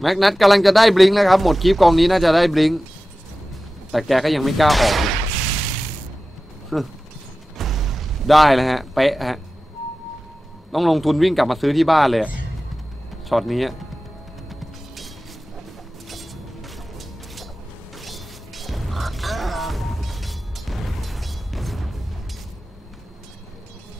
แม็กนัทกำลังจะได้บลิงก์แล้วครับ หมดคลิปกองนี้น่าจะได้บลิงก์แต่แกก็ยังไม่กล้าออก ได้แล้วฮะ เป๊ะฮะ ต้องลงทุนวิ่งกลับมาซื้อที่บ้านเลย ช็อตนี้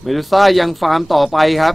เมดูซ่ายังฟาร์มต่อไปครับ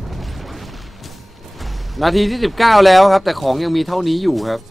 นาทีที่ 19 แล้วครับ แต่ของยังมีเท่านี้อยู่ครับ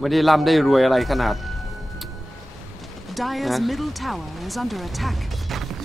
ไม่ได้ร่ำได้รวยอะไรขนาด Dire's Huh? middle tower is under attack.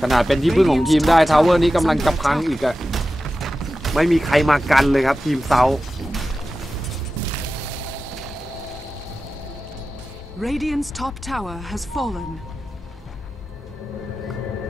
ขนาดเป็นที่พึ่งของทีมได้ tower นี้กำลังจะพังอีกอะไม่มีใครมากันเลยครับ ทีม South Radiant's top tower has fallen.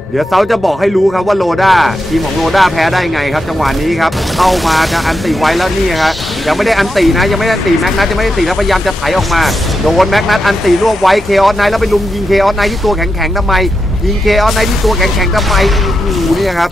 เดี๋ยว South จะบอกให้รู้ครับว่า Loda ทีมของ Loda แพ้ได้ไงครับ จังหวะนี้ครับเข้ามาจะ ulti ไว้แล้วนี่ครับยังไม่ได้ ulti นะยังไม่ได้ ulti Magnus ยังไม่ได้ ulti แล้วพยายามจะไถออกมาโดน Magnus ulti รวบไว้ Chaos Knight แล้วไปรุมยิง Chaos Knight ที่ตัวแข็งๆทำไม ยิง Chaos Knight ที่ตัวแข็งๆทำไมโอ้โหนี่ครับ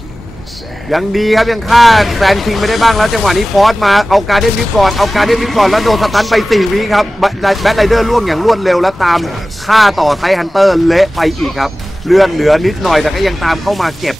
ยังดีครับยังฆ่า Sand King ไม่ได้บ้างแล้วจังหวะนี้ force มาเอา Guardian Wisp ก่อนเอา Guardian Wisp ก่อนแล้วโดน stun ไป4วิครับ Batrider ร่วงอย่างรวดเร็วแล้วตามฆ่าต่อ Tidehunter เละไปอีกครับ เลือดเหลือนิดหน่อยแต่ก็ยังตามเข้ามาเก็บ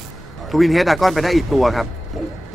Twin Head Dragon ไปได้อีกตัวครับ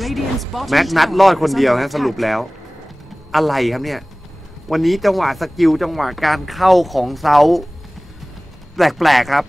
Radiant's bottom Magnus tower รอดคน is เดียว under ฮะ attack. สรุปแล้ว อะไรครับเนี่ย วันนี้จังหวะ skill จังหวะการเข้าของ South แปลกๆครับ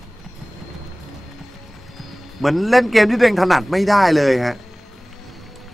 เหมือนเล่นเกมที่ตัวเองถนัดไม่ได้เลยฮะ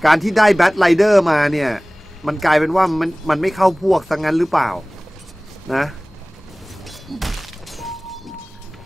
การที่ได้ Batrider มาเนี่ย มันกลายเป็นว่ามันมันไม่เข้าพวกสังงั้นหรือเปล่า นะ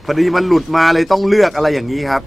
พอดีมันหลุดมาเลยต้องเลือกอะไรอย่างนี้ครับ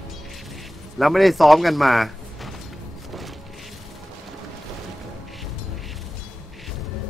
แล้วไม่ได้ซ้อมกันมา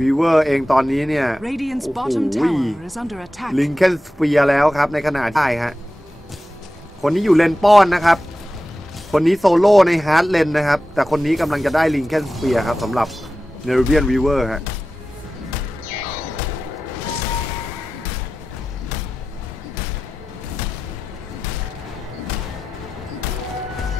Weaver เองตอนนี้เนี่ย Radiant's โอ้โห bottom tower is under attack. ลิงเคนสเปียแล้วครับในขณะที่ได้ฮะ คนนี้อยู่เลนป้อนนะครับ คนนี้โซโล่ใน hard lane นะครับ แต่คนนี้กำลังจะได้ Linken's Sphere ครับสำหรับ Nerubian Weaver ฮะ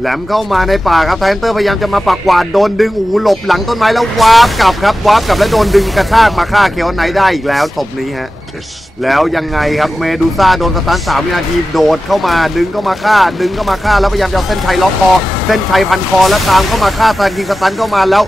แหลมเข้ามาในป่าครับไทนเตอร์พยายามจะมาปักหวาดโดนดึงโอ้โหหลบหลังต้นไม้แล้ววาร์ปกลับครับวาร์ปกลับแล้วโดนดึงกระชากมาฆ่าเคลไนท์ได้อีกแล้วศพนี้ฮะ This แล้วยังไงครับเมดูซ่าโดนสตันสามวินาทีโดดเข้ามาดึงเข้ามาฆ่าดึงเข้ามาฆ่าแล้วพยายามจะเอาเส้นชัยล็อกคอ เส้นชัยพันคอแล้วตามเข้ามาฆ่าซันคิงสตันเข้ามาแล้ว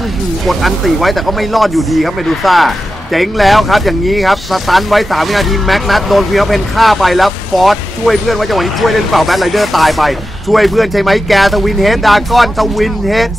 อื้อหือกดอันตีไว้แต่ก็ไม่รอดอยู่ดีครับเมดูซ่าเจ๋งแล้วครับอย่างนี้ครับสตันไว้สามวินาทีแม็กนัทโดนฟีนเพนฆ่าไปแล้วฟอสช่วยเพื่อนไว้จังหวะนี้ช่วยเล่นเปล่าแบทไรเดอร์ตายไป ช่วยเพื่อนใช่ไหมแก Twin Head Dragon Twin Head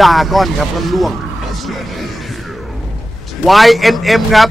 Dragon ครับก็ร่วง YNM ครับ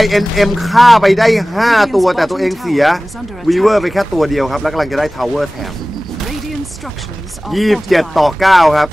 YNM ฆ่าไปได้ 5 ตัวแต่ตัวเองเสีย Weaver ไปแค่ตัวเดียวครับ แล้วกำลังจะได้ tower แถม27 ต่อ 9 ครับ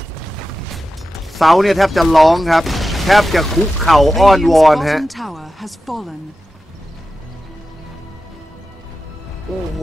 South เนี่ยแทบจะร้องครับ แทบจะคุกเข่าอ้อนวอน Radiant's ฮะ bottom tower has fallen. โอ้โห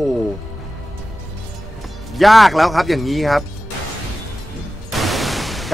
ยากแล้วครับอย่างนี้ครับ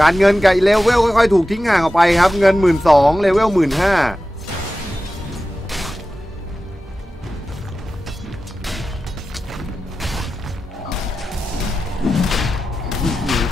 การเงินกับเลเวลค่อยๆถูกทิ้งห่างออกไปครับ เงิน1 2หมื่น level 1 5หมื่น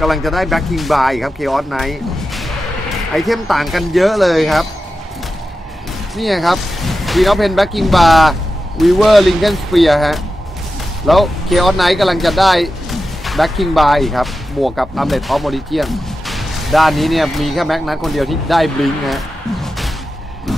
กำลังจะได้ Black King Bar ครับ Chaos Knight item ต่างกันเยอะเลยครับ นี่ไงครับ Queen of Pain Black King Bar Weaver Linken's Sphere ฮะ แล้ว Chaos Knight กำลังจะได้ Black King Bar อีกครับ บวกกับ Armlet of Mordiggian ด้านนี้เนี่ยมีแค่ Magnus คนเดียวที่ได้ blink ฮะ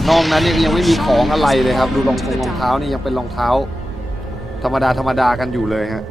นอกนั้นเนี่ยยังไม่มีของอะไรเลยครับ ดูรองทงรองเท้านี่ยังเป็นรองเท้า ธรรมดาธรรมดากันอยู่เลยฮะ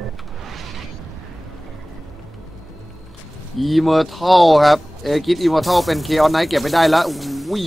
Immortal ครับ Aegis Immortal เป็น Chaos Knight เก็บไม่ได้แล้วอุ้ย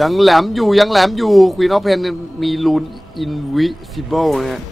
ยังแหลมอยู่ยังแหลมอยู่ควีนอ f เพนมีลูนอินวิซิเบิลนะฮะ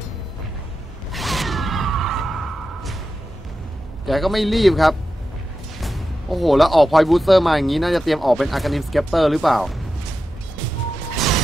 แกก็ไม่รีบครับ โอ้โห แล้วออกพอยบูสเตอร์มาอย่างนี้ น่าจะเตรียมออกเป็นอาร์คานิมสเกปเตอร์หรือเปล่า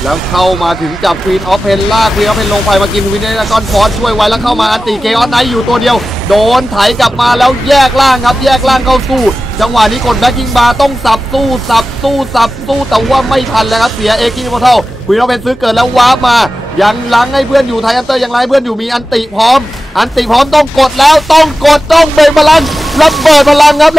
แล้วเข้ามาถึงจับควีนออฟเพนลากควีนออฟเพนลงไปมากินวินเนอร์กอนฟอสช่วยไว้แล้วเข้ามาอันติเกออสไนอยู่ตัวเดียว โดนไถกลับมาแล้วแยกล่างครับ แยกล่างเข้าสู้ จังหวะนี้กดแบ็กกิ้งบาร์ต้องสับสู้สับสู้สับสู้แต่ว่าไม่ทันแล้วครับเสียเอกินโมเทลควีนออฟเพนซื้อเกิดแล้ววาร์ปมา ยังล้างให้เพื่อนอยู่ไทยอันเตอร์ยังไล่เพื่อนอยู่มีอันติพร้อม อันติพร้อมต้องกดแล้วต้องกดต้องเบ่งพลัง ระเบิดพลังครับแ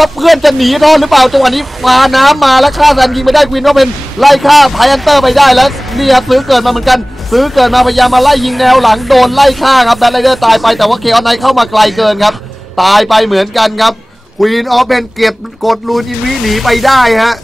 ล้วเพื่อนจะหนีรอดหรือเปล่าจังหวะนี้ปาน้ำมาแล้วฆ่าแซนยิงไม่ได้ควีนก็เป็นไล่ฆ่าไทอันเตอร์ไปได้แล้วนี่ครับซื้อเกิดมาเหมือนกัน ซื้อเกิดมาพยายามมาไล่ยิงแนวหลังโดนไล่ฆ่าครับแบทไรเดอร์ตายไปแต่ว่าเคออนไนเข้ามาไกลเกินครับ ตายไปเหมือนกันครับ Queen of Pain เก็บกด rune invis หนีไปได้ฮะ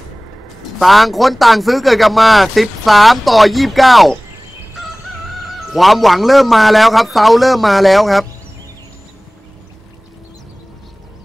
ต่างคนต่างซื้อเกิดกลับมา 13 ต่อ 29 ความหวังเริ่มมาแล้วครับ South เริ่มมาแล้วครับ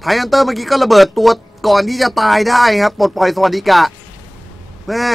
Tidehunter เมื่อกี้ก็ระเบิดตัวก่อนที่จะตายได้ครับปลดปล่อยสวัสดิกะแม่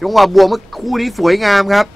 จังหวะบวกเมื่อกี้นี้สวยงามครับ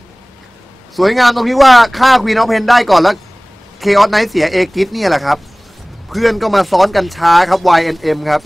สวยงามตรงที่ว่าฆ่า Queen of Pain ได้ก่อนแล้ว Chaos Knight เสีย Aegis เนี่ยแหละครับ เพื่อนก็มาซ้อนกันช้าครับ YNM ครับ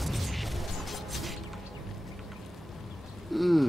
อืม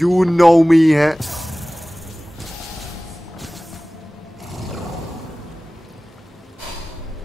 you know me ฮะ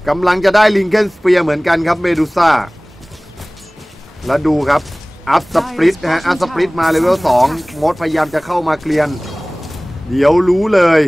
กำลังจะได้ Linken's Sphere เหมือนกันครับเมดูซ่า แล้วดูครับ อัพ split นะฮะ อัพ split มาเลเวลสองมดพยายามจะเข้ามาเกลียน เดี๋ยวรู้เลย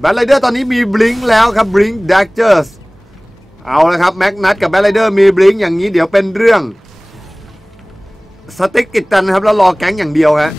แบทไรเดอร์ตอนนี้มีบลิงแล้วครับบลิงดักเจอร์สเอาละครับ แม็กนัทกับแบทไรเดอร์มีบลิงอย่างนี้เดี๋ยวเป็นเรื่อง สติ๊กกิดกันครับ แล้วรอแก๊งอย่างเดียวฮะ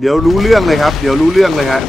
เดี๋ยวรู้เรื่องเลยครับ เดี๋ยวรู้เรื่องเลยฮะ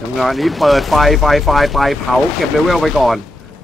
ทำงานนี้เปิดไฟไฟไฟไฟเผาเก็บเลเวลไปก่อน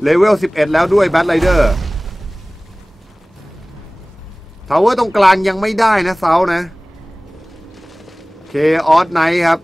เลเวล 11 แล้วด้วย Batrider tower ตรงกลางยังไม่ได้นะ South นะ Chaos Knight ครับ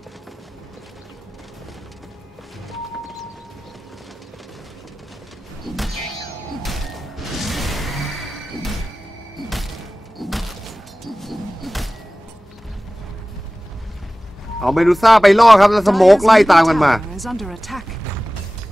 เอาเมดูซ่าไปล่อครับแล้วสโมก Dire's ไล่ตามกัน middle มา tower is under attack.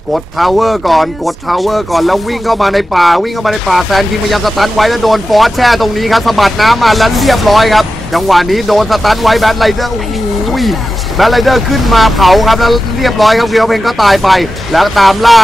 กดทาวเวอร์ก่อน กดทาวเวอร์ก่อนแล้ววิ่งเข้ามาในป่า วิ่งเข้ามาในป่าแซนคิงพยายามสตันไว้แล้วโดนฟอสแช่ตรงนี้ครับสะบัดน้ำมาแล้วเรียบร้อยครับ จังหวะนี้โดนสตันไว้แบทไรเดอร์โอ้โหแบทไรเดอร์ขึ้นมาเผาครับแล้วเรียบร้อยครับเคียวเพนก็ตายไป แล้วตามล่า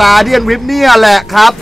กาเดียนวิปเนี่ยแหละครับ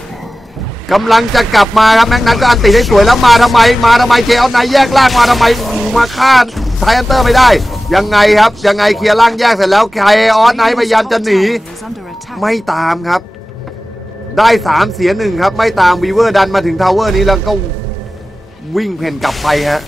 กำลังจะกลับมาครับแม็กนัทก็อันติได้สวยแล้วมาทำไมมาทำไมเจเอาไนแยกล่างมาทำไมโอ้โหมาฆ่า Tidehunter ไม่ได้ ยังไงครับ ยังไงเคลียร์ร่างแยกเสร็จแล้ว Chaos Knight พยายามจะหนี ไม่ตามครับ ได้สามเสียหนึ่งครับ ไม่ตาม Weaver ดันมาถึง tower นี้แล้วก็วิ่งเผ่นกลับไปฮะ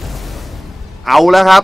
เอาแล้วครับ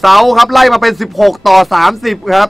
South ครับไล่มาเป็น 16 ต่อ 30 ครับ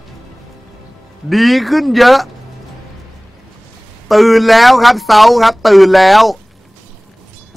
ดีขึ้นเยอะ ตื่นแล้วครับ South ครับ ตื่นแล้ว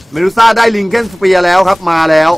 เมดูซ่าได้ Linken's Sphere แล้วครับมาแล้ว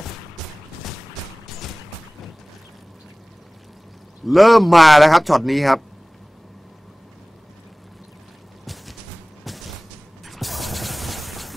เริ่มมาแล้วครับช็อตนี้ครับ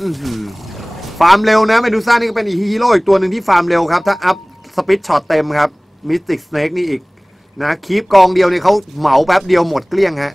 อือหือฟาร์มเร็วนะเมดูซ่านี่ก็เป็นอีกฮีโร่อีกตัวหนึ่งที่ฟาร์มเร็วครับ ถ้าอัพ Split Shot เต็มครับ Mystic Snake นี่อีกนะ creep กองเดียวเนี่ยเขาเหมาแป๊บเดียวหมดเกลี้ยงฮะ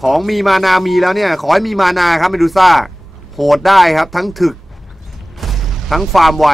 ของมีมานามีแล้วเนี่ย ขอให้มีมานาครับเมดูซ่า โหดได้ครับทั้งถึก ทั้งฟาร์มไว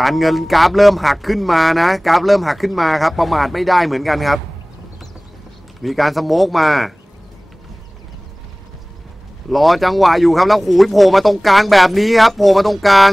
การเงินกราฟเริ่มหักขึ้นมานะกราฟเริ่มหักขึ้นมาครับ ประมาทไม่ได้เหมือนกันครับ มีการสโมกมารอจังหวะอยู่ครับแล้วหูยโผล่มาตรงกลางแบบนี้ครับโผล่มาตรงกลาง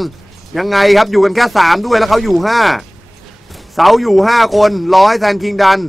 ยังไงครับอยู่กันแค่สามด้วยแล้วเขาอยู่ห้าเสาอยู่ห้าคนรอให้แซนคิงดัน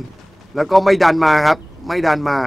แล้วก็ไม่ดันมาครับ ไม่ดันมา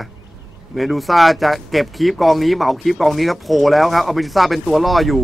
เมดูซ่าจะเก็บคีปกองนี้เหมาคีปกองนี้ครับโผล่แล้วครับเอาเมดูซ่าเป็นตัวล่ออยู่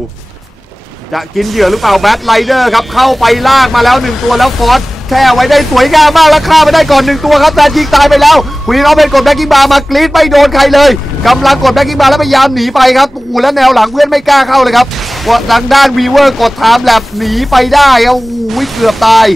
จะกินเหยื่อหรือเปล่าแบทไลเดอร์ครับเข้าไปลากมาแล้วหนึ่งตัวแล้วฟอสแช่ไว้ได้สวยงามมากแล้วฆ่าไปได้ก่อนหนึ่งตัวครับแต่ยิงตายไปแล้วคุยเอาเป็นกดแบ็กกิ้งบาร์มากรีดไม่โดนใครเลยกำลังกดแบ็กกิ้งบาร์แล้วพยายามหนีไปครับโอ้โหแล้วแนวหลังเพื่อนไม่กล้าเข้าเลยครับว่าทางด้าน Weaver กด Time Lapse หนีไปได้ครับโอ้โหเกือบตาย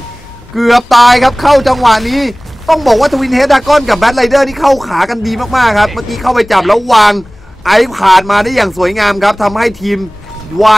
เกือบตายครับเข้าจังหวะนี้ ต้องบอกว่า Twin Head Dragon กับ Batrider ที่เข้าขากันดีมากๆครับเมื่อกี้เข้าไปจับแล้ววางไอซ์ผ่านมาได้อย่างสวยงามครับทำให้ทีม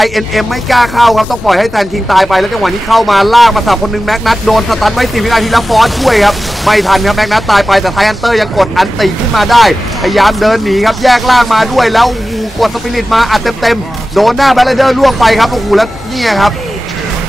YNM ไม่กล้าเข้าครับ ต้องปล่อยให้ Sand King ตายไปแล้วจังหวะนี้เข้ามาลากมาสับคนหนึ่ง Magnus โดน stun ไว้สี่วินาทีแล้ว force ช่วยครับ ไม่ทันครับ Magnus ตายไปแต่ Tidehunter ยังกด ulti ขึ้นมาได้ พยายามเดินหนีครับแยกร่างมาด้วยแล้วโอ้โหกด split มาอัดเต็มๆโดนหน้า Batrider ร่วงไปครับโอ้โหแล้วเนี่ยครับ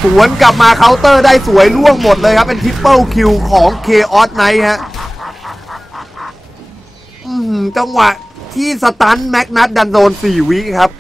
สวนกลับมาเคาน์เตอร์ได้สวยร่วงหมดเลยครับ เป็น triple kill ของ Chaos Knight ฮะจังหวะที่ stun Magnus ดันโดน4วิครับ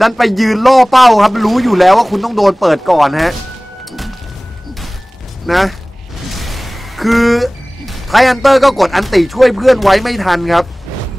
ดันไปยืนล่อเป้าครับ รู้อยู่แล้วว่าคุณต้องโดนเปิดก่อนฮะนะ คือ Tidehunter ก็กด ulti ช่วยเพื่อนไว้ไม่ทันครับ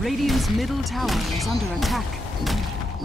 Radiant's middle tower is under attack.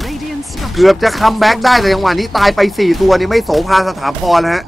Radiant เกือบ structures จะคัมแบ็กได้แต่จังหวะนี้ตายไป 4 ตัวนี่ไม่โสภาสถาพรแล้วฮะ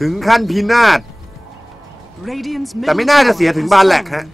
ถึงขั้นพินาศ Radiant's แต่ middle ไม่น่าจะเสีย tower ถึง has บานแหลกฮะ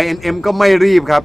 YNM ก็ไม่รีบครับ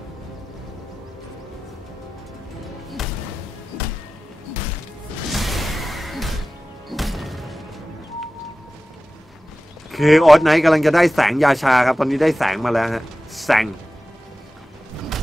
Chaos Knight กำลังจะได้ Sange Yasha ครับ ตอนนี้ได้ Sange มาแล้วฮะ Sand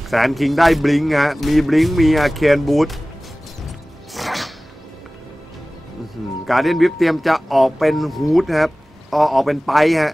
Sand King ได้ blink ฮะ มี blink มี Arcane Boots Guardian Wisp เตรียมจะออกเป็น Hood ครับออกเป็น Pipe ฮะ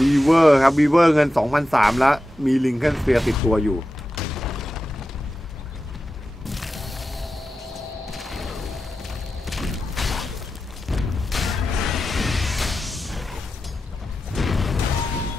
วีเวอร์ครับวีเวอร์เงิน 2,003แล้ว มี Linken's Sphere ติดตัวอยู่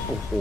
โอ้โห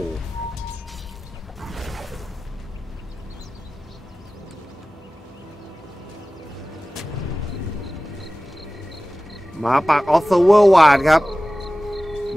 มาปัก Observer Ward ครับ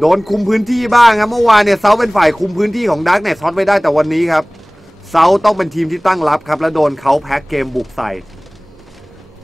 โดนคุมพื้นที่บ้างครับ เมื่อวานเนี่ย South เป็นฝ่ายคุมพื้นที่ของดักเนี่ยช็อตไว้ได้แต่วันนี้ครับ South ต้องเป็นทีมที่ตั้งรับครับ และโดนเขาแพ็กเกมบุกใส่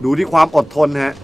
ดูที่ความอดทนฮะ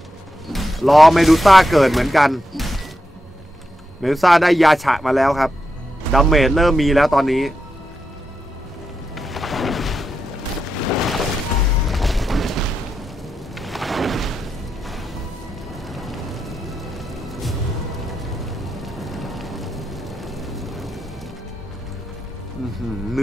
รอเมดูซ่าเกิดเหมือนกัน เมดูซ่าได้ยาฉะมาแล้วครับดัมเมจเริ่มมีแล้วตอนนี้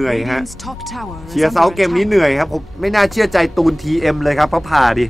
นื่อยฮะ Radiant's top tower is เชียร์เซา under เกมนี้ attack. เหนื่อยครับผมไม่น่าเชื่อใจตูน TM เลยครับเพราะผ่าดิ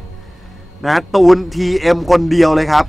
นะตูน TM คนเดียวเลยครับ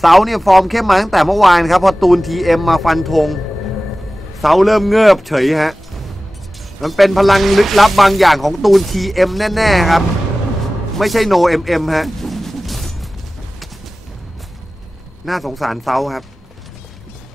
South เนี่ยฟอร์มเข้มมาตั้งแต่เมื่อวานครับพอตูน TM มาฟันธง South เริ่มเงิบเฉยฮะมันเป็นพลังลึกลับบางอย่างของตูน TM แน่ๆครับ ไม่ใช่ No MM ฮะน่าสงสาร South ครับ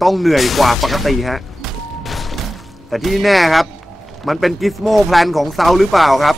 ต้องเหนื่อยกว่าปกติฮะแต่ที่แน่ครับ มันเป็น game plan ของ South หรือเปล่าครับ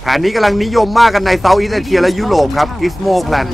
แผนนี้กำลังนิยมมากกันในเซาท์อีสเอเชียและยุโรปครับกิสโมแพลน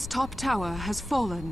'Radiant's top tower has fallen.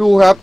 ดูครับ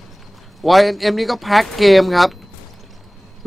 YNM นี่ก็แพ็คเกมครับ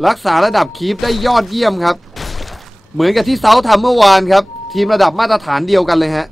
รักษาระดับคีปได้ยอดเยี่ยมครับ เหมือนกับที่เซาทำเมื่อวานครับ ทีมระดับมาตรฐานเดียวกันเลยฮะ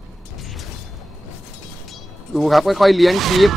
ดูครับ ค่อยๆเลี้ยงคีป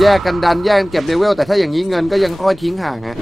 แยกกันดันแยกกันเก็บเลเวล แต่ถ้าอย่างนี้เงินก็ยังค่อยทิ้งห่างฮะ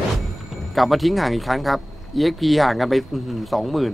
กลับมาทิ้งห่างอีกครั้งครับ EXP ห่างกันไปสองหมื่น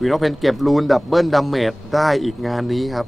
Queen of Pain เก็บ rune double damage ได้อีกงานนี้ครับ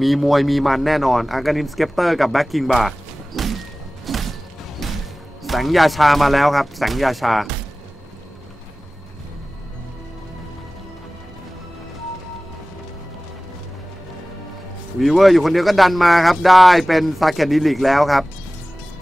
มีมวยมีมันแน่นอน Aghanim's Scepter กับ Black King Bar Sange Yasha มาแล้วครับ Sange Yasha Weaver อยู่คนเดียวก็ดันมาครับ ได้เป็น Sacred Relic แล้วครับ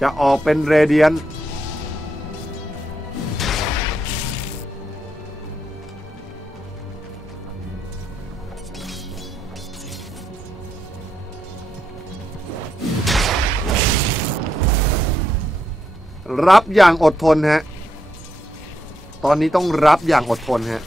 จะออกเป็น Radiance รับอย่างอดทนฮะ ตอนนี้ต้องรับอย่างอดทนฮะ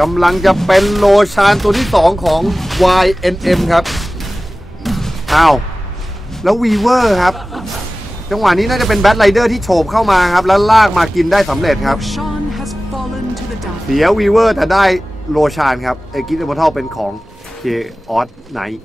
กำลังจะเป็นโลชานตัวที่ 2 ของ YNM ครับ อ้าว แล้ว Weaver ครับ จังหวะนี้น่าจะเป็น Batrider ที่โฉบเข้ามาครับ แล้วลากมากินได้สำเร็จครับ Roshan has fallen to the dark. เสีย Weaver แต่ได้ Roshan ครับ Aegis Immortal เป็นของ Chaos Knight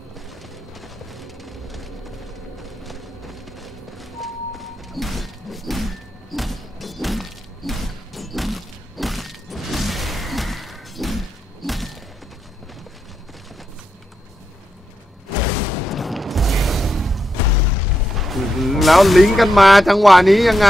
แล้วลิงก์กันมาจังหวะนี้ยังไง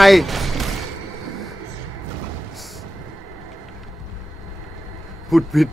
วุดวิด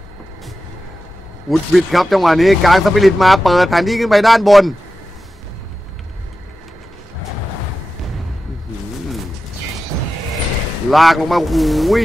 วุดวิดครับจังหวะนี้กลางสปิริตมาเปิดแผนที่ขึ้นไปด้านบนลากลงมาหูย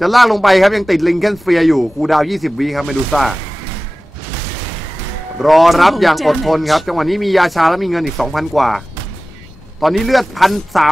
จะลากลงไปครับยังติดลิงเกนเฟียอยู่คูดาว 20 วิครับเมดูซ่ารอรับอย่างอดทนครับ จังหวะนี้มี Yasha และมีเงินอีก 2,000 กว่า ตอนนี้เลือด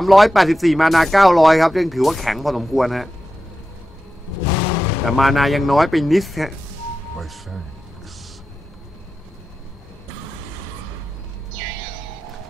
1,384 mana 900ครับยังถือว่าแข็งพอสมควรฮะแต่ mana ยังน้อยไปนิดฮะ My thanks.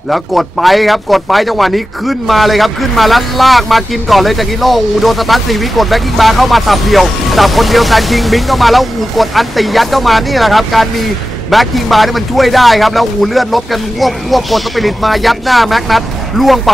แล้วกดไปครับกดไปจังหวะนี้ขึ้นมาเลยครับขึ้นมาแล้วลากมากินก่อนเลยจากกิโลอูโดน stun สี่วิกด Black King Bar เข้ามาสับเดียวสับคนเดียว Sand King blink เข้ามาแล้วอูกด ulti ยัดเข้ามานี่แหละครับ การมี Black King Bar นี่มันช่วยได้ครับแล้วอูเลือดลดกันวบวบกดสปิริตมายัดหน้า Magnus ร่วงไป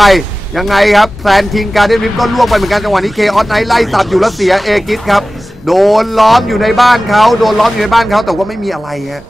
ยังไงครับ Sand King Guardian Wisp ก็ร่วงไปเหมือนกันจังหวะนี้ Chaos Knight ไล่สับอยู่แล้วเสีย Aegis ครับโดนล้อมอยู่ในบ้านเขาโดนล้อมอยู่ในบ้านเขาแต่ว่าไม่มีอะไรฮะ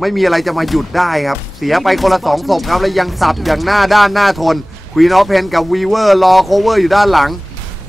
ไม่มีอะไรจะมาหยุดได้ครับ เสียไปคนละสองศพครับแล้วยังสับอย่างหน้าด้านหน้าทน Queen of Pain กับ Weaver รอ cover อยู่ด้านหลัง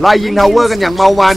ไล่ยิง tower กันอย่างเมามัน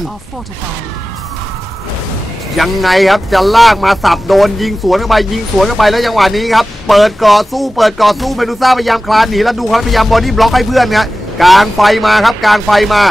ยังไงครับจะลากมาสับโดนยิงสวนเข้าไปยิงสวนเข้าไปแล้วจังหวะนี้ครับเปิดก่อสู้เปิดก่อสู้เมดูซ่าพยายามคลานหนีแล้วดูเขาพยายาม body block ให้เพื่อนครับกลางไฟมาครับกลางไฟมา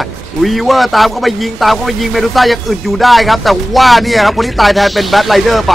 Weaver ตามเข้าไปยิงตามเข้าไปยิงเมดูซ่ายังอึดอยู่ได้ครับ แต่ว่าเนี่ยครับคนที่ตายแทนเป็น Batrider ไป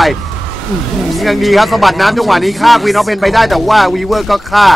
ยังดีครับสะบัดน้ำจังหวะนี้ฆ่า Queen เอาเป็นไปได้แต่ว่า Weaver ก็ฆ่า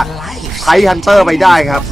Tidehunter ไปได้ครับ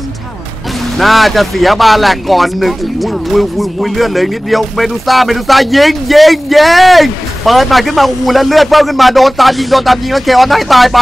น่าจะเสีย barrack ก่อนหนึ่งอุ้ยอุ้ยอุ้ยอุ้ยเลือดเหลือนิดเดียว Medusa Medusa ยิงยิงยิงเปิดมาขึ้นมาอู้แล้วเลือดเพิ่มขึ้นมาโดนตามยิงโดนตามยิงแล้วเคออนให้ตายไป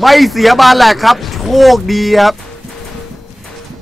ไม่เสีย barrack ครับ โชคดีครับ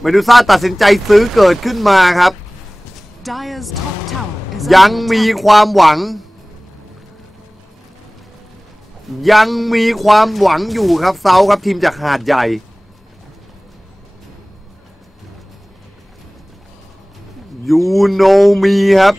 เมดูซ่าตัดสินใจซื้อเกิดขึ้นมาครับ Dire's top tower is ยัง under มี attack. ความหวัง ยังมีความหวังอยู่ครับเซาครับทีมจากหาดใหญ่ ยูโนมีครับ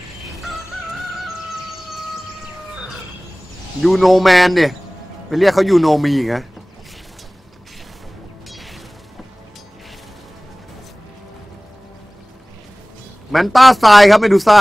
ยูโนแมนเนี่ยไปเรียกเขายูโนมีอีกนะแมนต้าทรายครับเมดูซ่า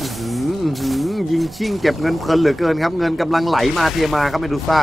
อือหืออื้อหือยิงชิ่งเก็บเงินเพลินเหลือเกินครับ เงินกำลังไหลมาเทมาครับเมดูซ่า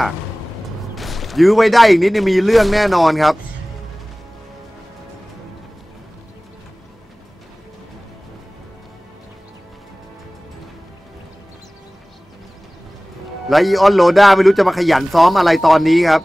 ยื้อไว้ได้อีกนิดนี่มีเรื่องแน่นอนครับ และอีออนโลด้าไม่รู้จะมาขยันซ้อมอะไรตอนนี้ครับ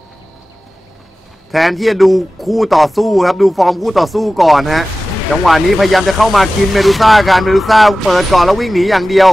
แทนที่จะดูคู่ต่อสู้ครับ ดูฟอร์มคู่ต่อสู้ก่อนฮะ จังหวะนี้พยายามจะเข้ามากินเมดูซ่ากันเมดูซ่าเปิดก่อนแล้ววิ่งหนีอย่างเดียว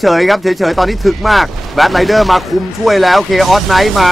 เฉยๆครับเฉยๆตอนนี้ถึกมาก Batrider มาคุมช่วยแล้ว Chaos Knight มา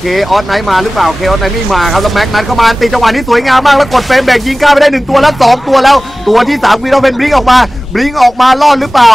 Chaos Knight มาหรือเปล่า Chaos Knight ไม่มาครับแล้ว Magnus เข้ามาตีจังหวะนี้สวยงามมากแล้วกด Flame Break ยิงก้าไปได้หนึ่งตัวแล้วสองตัวแล้ว ตัวที่สามวีโรเป็น blink ออกมา blink ออกมารอดหรือเปล่า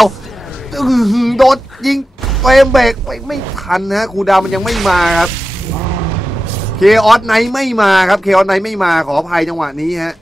อื้ออโดนยิง Flame Break ไปไม่ทันนะฮะ cooldown มันยังไม่มาครับChaos Knight ไม่มาครับ Chaos Knight ไม่มาขออภัยจังหวะนี้ฮะ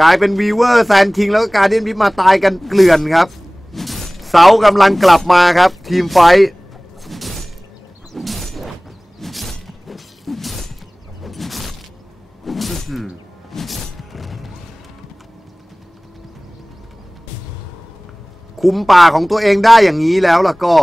กลายเป็น Weaver Sand King แล้วก็ Guardian Wisp มาตายกันเกลื่อนครับ South กำลังกลับมาครับ team fight คุมป่าของตัวเองได้อย่างนี้แล้วล่ะก็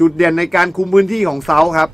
จุดเด่นในการคุมพื้นที่ของ South ครับ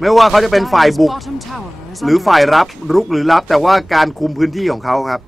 ไม่ว่าเขาจะเป็นฝ่าย Dire's บุก bottom tower is หรือ under ฝ่าย attack. รับรุกหรือรับ แต่ว่าการคุมพื้นที่ของเขาครับ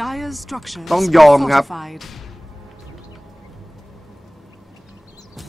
Dire's structures ต้อง are ยอมครับ fortified.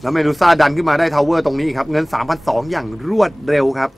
แล้วเมดูซ่าดันขึ้นมาได้ tower ตรงนี้ครับ เงิน 3,200 อย่างรวดเร็วครับ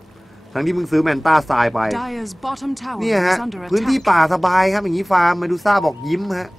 ทั้งที่เพิ่งซื้อ Manta Style ไป Dire's bottom tower เนี่ยฮะ is under พื้นที่ attack. ป่าสบายครับอย่างนี้ฟาร์มเมดูซ่าบอกยิ้มฮะ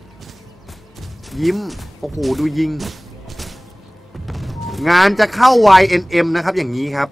ยิ้ม โอ้โห ดูยิง งานจะเข้า YNM นะครับอย่างนี้ครับ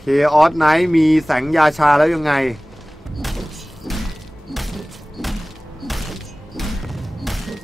เคออสไนท์มีแสงยาชาแล้วยังไง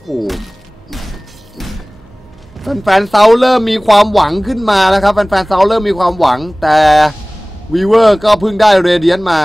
โอ้แฟนๆเซาเริ่มมีความหวังขึ้นมาแล้วครับแฟนๆเซาเริ่มมีความหวังแต่วีเวอร์ก็เพิ่งได้เรเดียนมา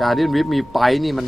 การเดียนวิปมีไปนี่มัน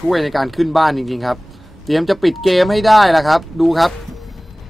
ช่วยในการขึ้นบ้านจริงๆครับ เตรียมจะปิดเกมให้ได้ล้วครับ ดูครับ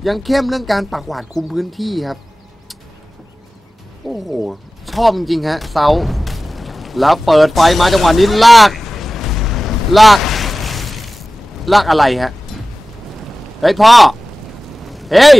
ยังเข้มเรื่องการปักหวาดคุมพื้นที่ครับ โอ้โห ชอบจริงๆฮะเซาแล้วเปิดไฟมาจังหวะนี้ลาก ลาก ลากอะไรฮะเฮ้ยพ่อ เฮ้ย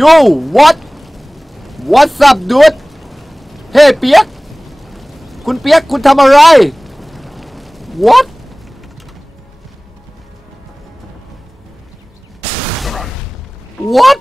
you what what's up dude เฮ้ยเปียก คุณเปียกคุณทำอะไร what what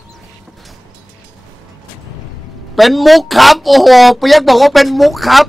เป็นมุกครับ โอ้โหเปียกบอกว่าเป็นมุกครับ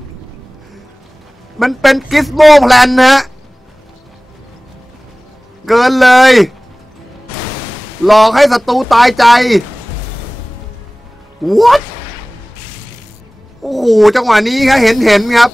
มันเป็นกิสโมแพลนนะฮะเกินเลย หลอกให้ศัตรูตายใจ what โอ้โห จังหวะนี้ครับเห็นเห็นครับ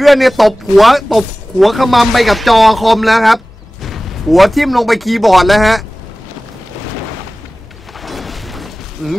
พื่อนเนี่ยตบหัวตบหัวขมำไปกับจอคอมแล้วครับ หัวทิ่มลงไปคีย์บอร์ดแล้วฮะ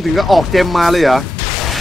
ถึงก็ออก gem มาเลยเหรอ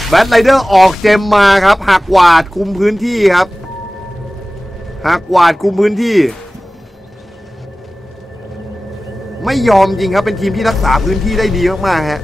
Batrider ออก gem มาครับปักหวาดคุมพื้นที่ครับปักหวาดคุมพื้นที่ ไม่ยอมจริงครับเป็นทีมที่รักษาพื้นที่ได้ดีมากๆฮะ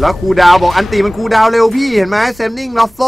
แล้ว cooldown บอก ulti มัน cooldown เร็วพี่เห็นไหมเซมนิงลอสโซ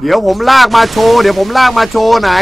เดี๋ยวผมลากมาโชว์ เดี๋ยวผมลากมาโชว์ไหน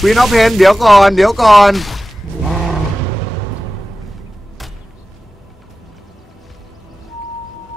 Queen of Pain เดี๋ยวก่อน เดี๋ยวก่อน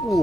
อู้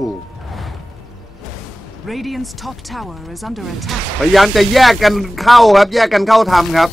Radiant's top tower is under attack. พยายามจะแยกกันเข้าครับ แยกกันเข้าทำครับ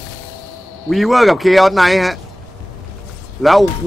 วีเวอร์กับเคออสไนฮะ แล้วโอ้โห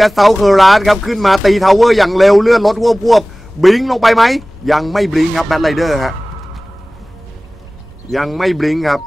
อา South เคอร์ราสครับ ขึ้นมาตี tower อย่างเร็วเลื่อนรถพวบพวบ blink ลงไปไหม ยังไม่ blink ครับ Batrider ฮะ ยังไม่ blink ครับ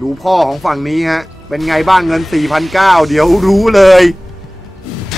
ดูพ่อของฝั่งนี้ฮะ เป็นไงบ้างเงิน 4,900 เดี๋ยวรู้เลย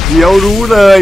เดี๋ยวรู้เลย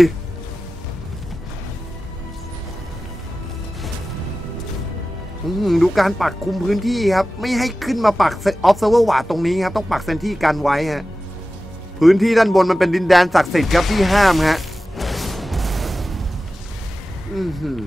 อือดูการปักคุมพื้นที่ครับ ไม่ให้ขึ้นมาปัก observer ward ตรงนี้ครับ ต้องปัก sentry กันไว้ฮะ พื้นที่ด้านบนมันเป็นดินแดนศักดิ์สิทธิ์ครับที่ห้ามฮะ อือหือ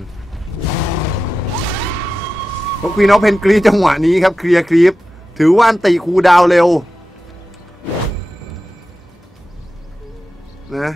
พวก Queen of Pain กรีจังหวะนี้ครับเคลียร์ creepถือว่าอันติคูดาวเร็วนะ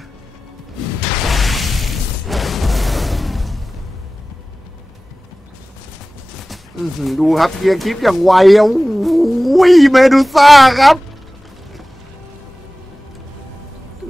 อือหือดูครับเคลียร์คลิปอย่างไวอะอุ้ยเมดูซ่าครับ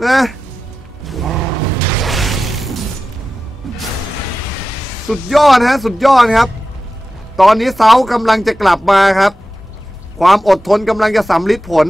นะสุดยอดฮะ สุดยอดครับ ตอนนี้ South กำลังจะกลับมาครับ ความอดทนกำลังจะสำเร็จผล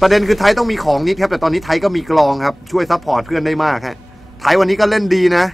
ประเด็นคือไทยต้องมีของนิดครับ แต่ตอนนี้ไทยก็มีกลองครับ ช่วย support เพื่อนได้มากฮะไทยวันนี้ก็เล่นดีนะ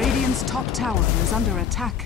Radiant's top tower is under attack.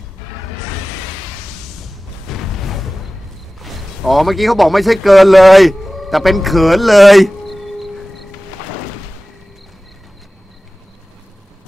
อ๋อ เมื่อกี้เขาบอกไม่ใช่เกินเลย แต่เป็นเขินเลย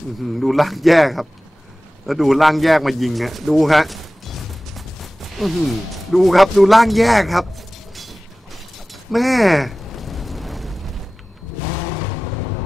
อื้อหือดูล่างแยกครับ แล้วดูล่างแยกมายิงฮะดูฮะดูครับดูล่างแยกครับ แม่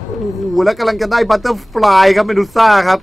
โอ้โหแล้วกำลังจะได้บัตเตอร์ฟลายครับเมดูซ่าครับ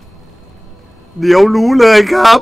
เดี๋ยวรู้เลยครับ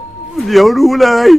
เดี๋ยวรู้เลย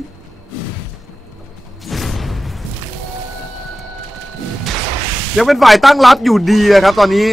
ยังเป็นฝ่ายตั้งรับอยู่ดีนะครับตอนนี้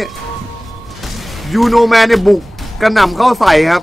ยูโนแมนเนี่ยบุกกระหน่ำเข้าใส่ครับ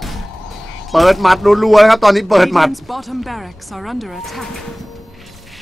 เปิดหมัดรัวๆครับตอนนี้เปิดหมัด Radiant's bottom barracks are under attack.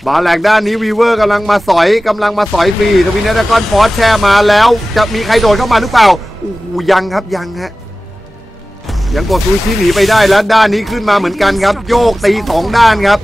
บาแหลกด้านนี้วีเวอร์กำลังมาสอยกำลังมาสอยฟรีทวินเนตก้อนฟอสแช่มาแล้ว จะมีใครโดดเข้ามาหรือเปล่าโอ้โหยังครับยังฮะยังกดซูชิหนีไปได้แล้วด้านนี้ขึ้นมาเหมือนกันครับ โยกตีสองด้านครับ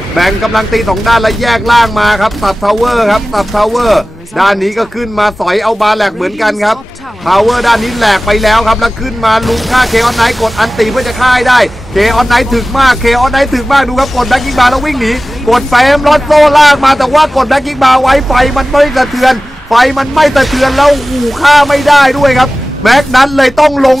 แบ่งกำลังตีสองด้านแล้วแยกล่างมาครับตัดทาวเวอร์ครับตัดทาวเวอร์ ด้านนี้ก็ขึ้นมาสอยเอาบาแหลกเหมือนกันครับทาวเวอร์ด้านนี้แหลกไปแล้วครับแล้วขึ้นมาลุมฆ่าเคออนไนท์กดอันตีเพื่อจะฆ่าให้ได้เคออนไนท์ถึกมากเคออนไนท์ถึกมากดูครับกดแบ็กกิ้งบาร์แล้ววิ่งหนีกดเฟรมรถโซ่ลากมาแต่ว่ากดแบ็กกิ้งบาร์ไว้ไฟมันไม่สะเทือน ไฟมันไม่สะเทือนแล้วหูฆ่าไม่ได้ด้วยครับแม็กนั้นเลยต้องลง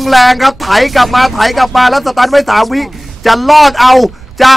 แรงครับไถกลับมาไถกลับมาแล้วสตันไว้สามวิจะรอดเอาจะ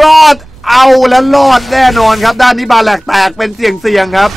รอดเอาและรอดแน่นอนครับ ด้านนี้บาแหลกแตกเป็นเสี่ยงเสี่ยงๆครับ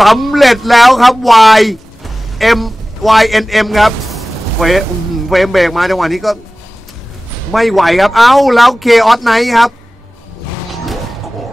สำเร็จแล้วครับ Y M Y N M ครับเฟรอื้อหือเฟมเบรกมาจังหวะนี้ก็ไม่ไหวครับ เอ้า แล้วเคออสไนครับ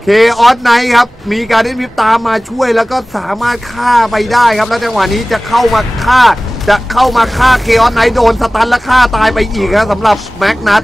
เคออสไนครับ มีการได้มิฟตามมาช่วยแล้วก็สามารถฆ่าไปได้ครับ แล้วจังหวะนี้จะเข้ามาฆ่า จะเข้ามาฆ่าเคออสไนโดนสตันและฆ่าตายไปอีกครับสำหรับแม็กนัท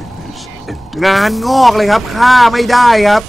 งานงอกเลยครับฆ่าไม่ได้ครับ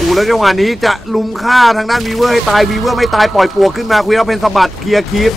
อูแล้วจังหวะนี้จะลุมฆ่าทางด้านวีเวอร์ให้ตายวีเวอร์ไม่ตายปล่อยปวกขึ้นมาคุยเอาเป็นสะบัดเคลียร์คีป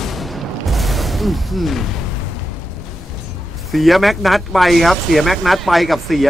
เสียแม็กนัทไปครับ เสียแม็กนัทไปกับเสีย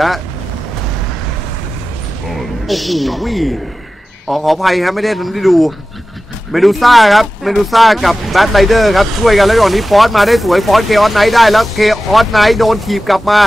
โอ้โหอ๋อขออภัยครับไม่ได้ทันได้ดู เมดูซ่าครับ เมดูซ่ากับแบทไรเดอร์ครับ ช่วยกันแล้วก่อนนี้ฟอสมาได้สวยฟอสเคออสไนท์ได้แล้วเคออสไนท์โดนถีบกลับมา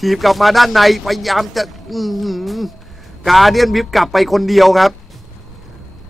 ถีบกลับมาด้านในพยายามจะ การเดียนวิปกลับไปคนเดียวครับ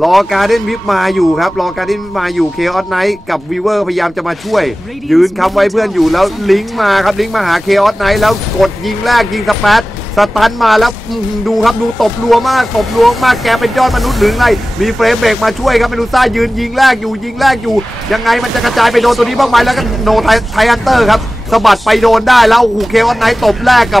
รอการเดียนวิปมาอยู่ครับ รอการเดียนวิปมาอยู่เคออสไนท์กับวีเวอร์พยายามจะมาช่วย ยืนคำไว้เพื่อนอยู่แล้วลิงก์มาครับลิงก์มาหาเคออสไนท์แล้วกดยิงแรกยิงสเปซสตันมาแล้วอื้อหือดูครับดูตบรัวมากตบรัวมากแกเป็นยอดมนุษย์หรือไงมีเฟรมเบรกมาช่วยครับเมดูซ่ายืนยิงแรกอยู่ยิงแรกอยู่ ยังไงมันจะกระจายไปโดนตัวนี้บ้างไหมแล้วก็โนไทไทฮันเตอร์ครับสะบัดไปโดนได้แล้วโอ้โหเคออสไนท์ตบแรกกั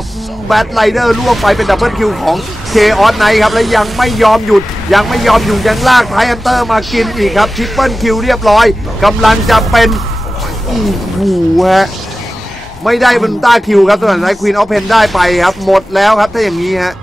บ แบทไรเดอร์ล่วงไปเป็นดับเบิลคิวของเคออสไนครับและยังไม่ยอมหยุด ยังไม่ยอมหยุดยังลากไทฮันเตอร์มากินอีกครับทริปเปิลคิวเรียบร้อยกำลังจะเป็นโอ้โหฮะไม่ได้บนต้าคิวครับสำหรับไนควีนออฟเพนได้ไปครับ หมดแล้วครับถ้าอย่างนี้ฮะ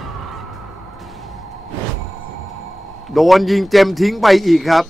โดนยิงเจมทิ้งไปอีกครับ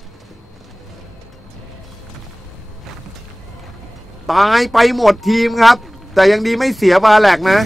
ตายไปหมดทีมครับ แต่ยังดีไม่เสียบาแหลกนะ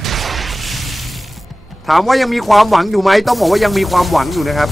ถามว่ายังมีความหวังอยู่ไหมต้องบอกว่ายังมีความหวังอยู่นะครับ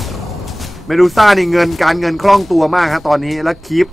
เมดูซ่านี่เงินการเงินคล่องตัวมากครับตอนนี้แล้วคลิป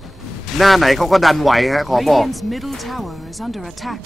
หน้าไหนเขาก็ดันไหวฮะขอบอก Radiant's middle tower is under attack.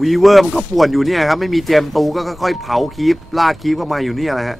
วีเวอร์มันก็ป่วนอยู่เนี่ยครับไม่มีเจมตูก็ค่อยๆเผาคีปลากคีปเข้ามาอยู่เนี่ยแหละฮะ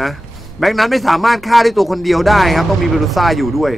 นะแม็กนั้นไม่สามารถฆ่าได้ตัวคนเดียวได้ครับต้องมีเบลูซ่าอยู่ด้วย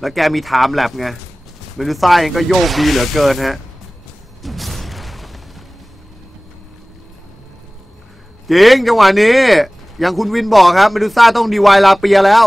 แล้วแกมีไทม์แลบไงเบลูซ่าเองก็โยกดีเหลือเกินฮะ จริงจังหวะนี้ อย่างคุณวินบอกครับเมดูซ่าต้องดีวายลาเปียแล้ว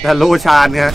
แต่โลชานครับ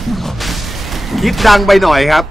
คิดดังไปหน่อยครับ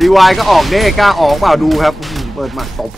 ดีวายก็ออกเด้กล้าออกเปล่าดูครับเปิดมาตบ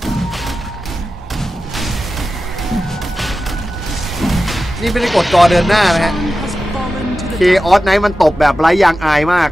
นี่ไม่ได้กดจอเดินหน้านะฮะ Has fallen to เค the ออสไนท์มันตบแบบไร้ยางอายมาก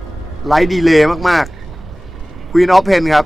ไร้ดีเลย์มากๆควีนออฟเพนครับ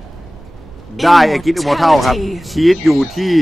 ได้เอกิ t อิโมเทลครับ ชีตอยู่ที่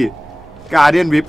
การเดียนวิป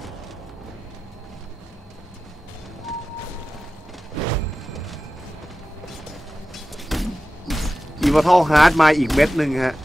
อิโมเทลฮาร์ดมาอีกเม็ดหนึ่งฮะ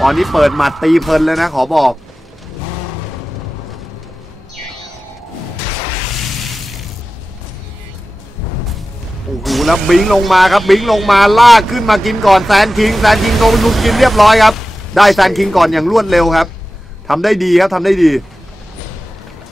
ตอนนี้เปิดหมัดตีเพลินแล้วนะ ขอบอกโอ้โหแล้วบิงลงมาครับบิงลงมาลากขึ้นมากินก่อนแซนคิงแซนคิงโดนลุมกินเรียบร้อยครับ ได้แซนคิงก่อนอย่างรวดเร็วครับทำได้ดีครับทำได้ดี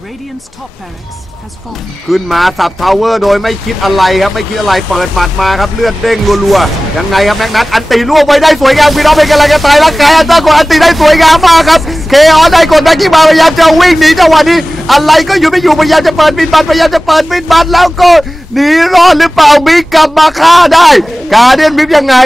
Radiant's top barracks has fallen. ขึ้นมาสับทาวเวอร์โดยไม่คิดอะไรครับไม่คิดอะไรเปิดหมัดมาครับเลือดเด้งรัวๆยังไงครับแม็กนัทอันตีล่วงไปได้สวยงามพี่น้องเป็นกำลังจะตายแล้วแกอันเตอร์กดอันตีได้สวยงามมากครับเคออได้กดแบ็กกี้มาพยายามจะวิ่งหนีจังหวะนี้อะไรก็อยู่ไม่อยู่พยายามจะเปิดบินบันพยายามจะเปิดบินบันแล้วก็หนีรอดหรือเปล่าบิ๊กกลับมาฆ่าได้ การเดียนบิ๊กยังไง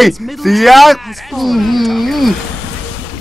เสีย Has fallen.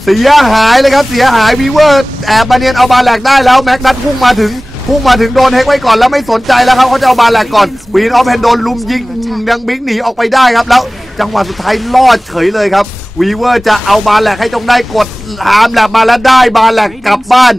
เสียหายเลยครับเสียหายวีเวอร์แอบมาเนียนเอาบาแหลกได้แล้วแม็กนัทพุ่งมาถึงพุ่งมาถึงโดนเฮกไว้ก่อนแล้วไม่สนใจแล้วครับเขาจะเอาบาแหลกก่อนวีนออฟเพนโดนลุมยิงยังบิ๊กหนีออกไปได้ครับ แล้วจังหวะสุดท้ายรอดเฉยเลยครับวีเวอร์จะเอาบาแหลกให้จงได้กดหามแหลกมาแล้วได้บาแหลกกลับบ้าน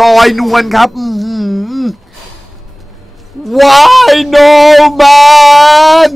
ลอยนวลครับอื้อหือ Why no man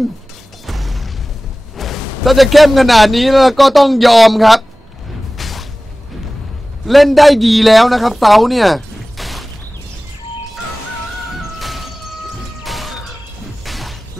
ถ้าจะเข้มขนาดนี้แล้วก็ต้องยอมครับ เล่นได้ดีแล้วนะครับเซาเนี่ย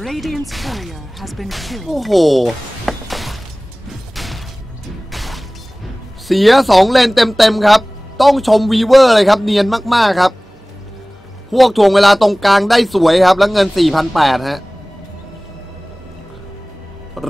Radiant's courier has been killed. โอ้โห เสียสองเลนเต็มๆครับ ต้องชมวีเวอร์เลยครับ เนียนมากๆครับ พวกทวงเวลาตรงกลางได้สวยครับ แล้วเงิน 4,800ฮะ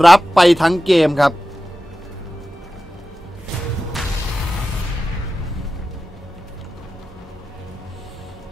รับไปทั้งเกมครับ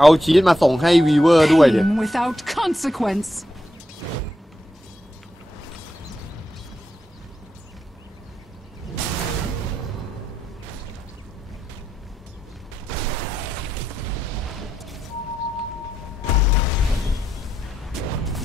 เอาชีสมาส่งให้ Weaver ด้วยเดี๋ยว Pain without consequence.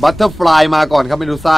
Butterfly มาก่อนครับเมดูซ่า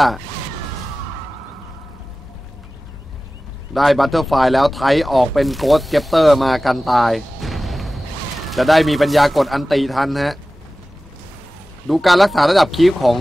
ได้ Butterfly แล้ว Tide ออกเป็น Ghost Scepter มากันตาย จะได้มีปัญญากด ulti ทันฮะ ดูการรักษาระดับ creep ของ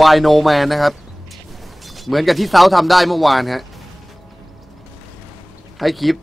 วายโนแมนนะครับ เหมือนกับที่ South ทำได้เมื่อวานฮะ ให้ creep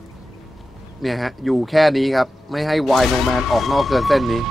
เนี่ยฮะ อยู่แค่นี้ครับ ไม่ให้วายโนแมนออกนอกเกินเส้นนี้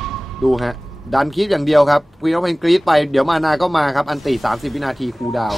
ดูฮะ ดัน creep อย่างเดียวครับ Queen of Pain กรี๊ดไปเดี๋ยว mana ก็มาครับ ulti 30 วินาที cooldown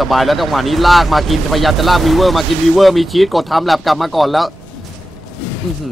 สบายๆแล้วจังหวะนี้ลากมากินพยายามจะลาก Weaver มากิน Weaver มีชีสกด Time Lapse กลับมาก่อนแล้ว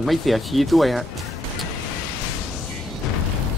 ไม่เสียชีสด้วยฮะ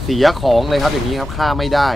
เสียของเลยครับอย่างนี้ครับฆ่าไม่ได้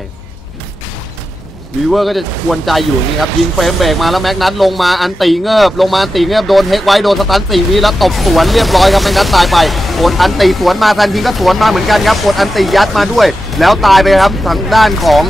Weaver ก็จะกวนใจอยู่นี่ครับ ยิง Flame Break มาแล้ว Magnus ลงมา ulti เงิบลงมาตีเงิบโดน Hex ไว้โดน stun สี่วิแล้วตบสวนเรียบร้อยครับ Magnus ตายไปกด ulti สวนมา Sand King ก็สวนมาเหมือนกันครับกด ulti ยัดมาด้วย แล้วตายไปครับทางด้านของ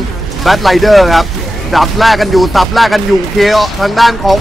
แบทไ i เดอร์ครับสับแลกกันอยู่สับแลกกันอยู่เคทางด้านของ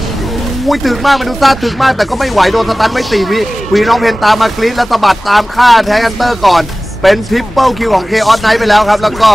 อุ้ยถึกมากมาดูซ่าถึกมาก แต่ก็ไม่ไหวโดน stun ไปสี่วิ Queen of Pain ตามมากรี๊ดและสะบัดตามฆ่า Tidehunter ก่อน เป็น triple kill ของ Chaos Knight ไปแล้วครับ แล้วก็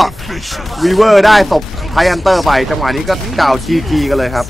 Weaver ได้ศพ Tidehunter ไป จังหวะนี้ก็กล่าว GG กันเลยครับ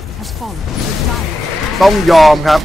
ต้องยอมครับ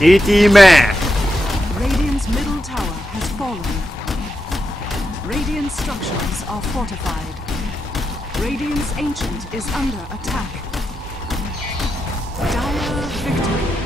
GG แม่ are fortified. Radiant's ancient is under attack. Dire victory.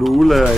รู้เลย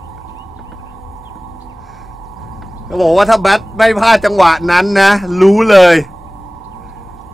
เขาบอกว่าถ้าแบทไม่พลาดจังหวะนั้นนะ รู้เลย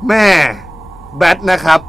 แม่แบทนะครับ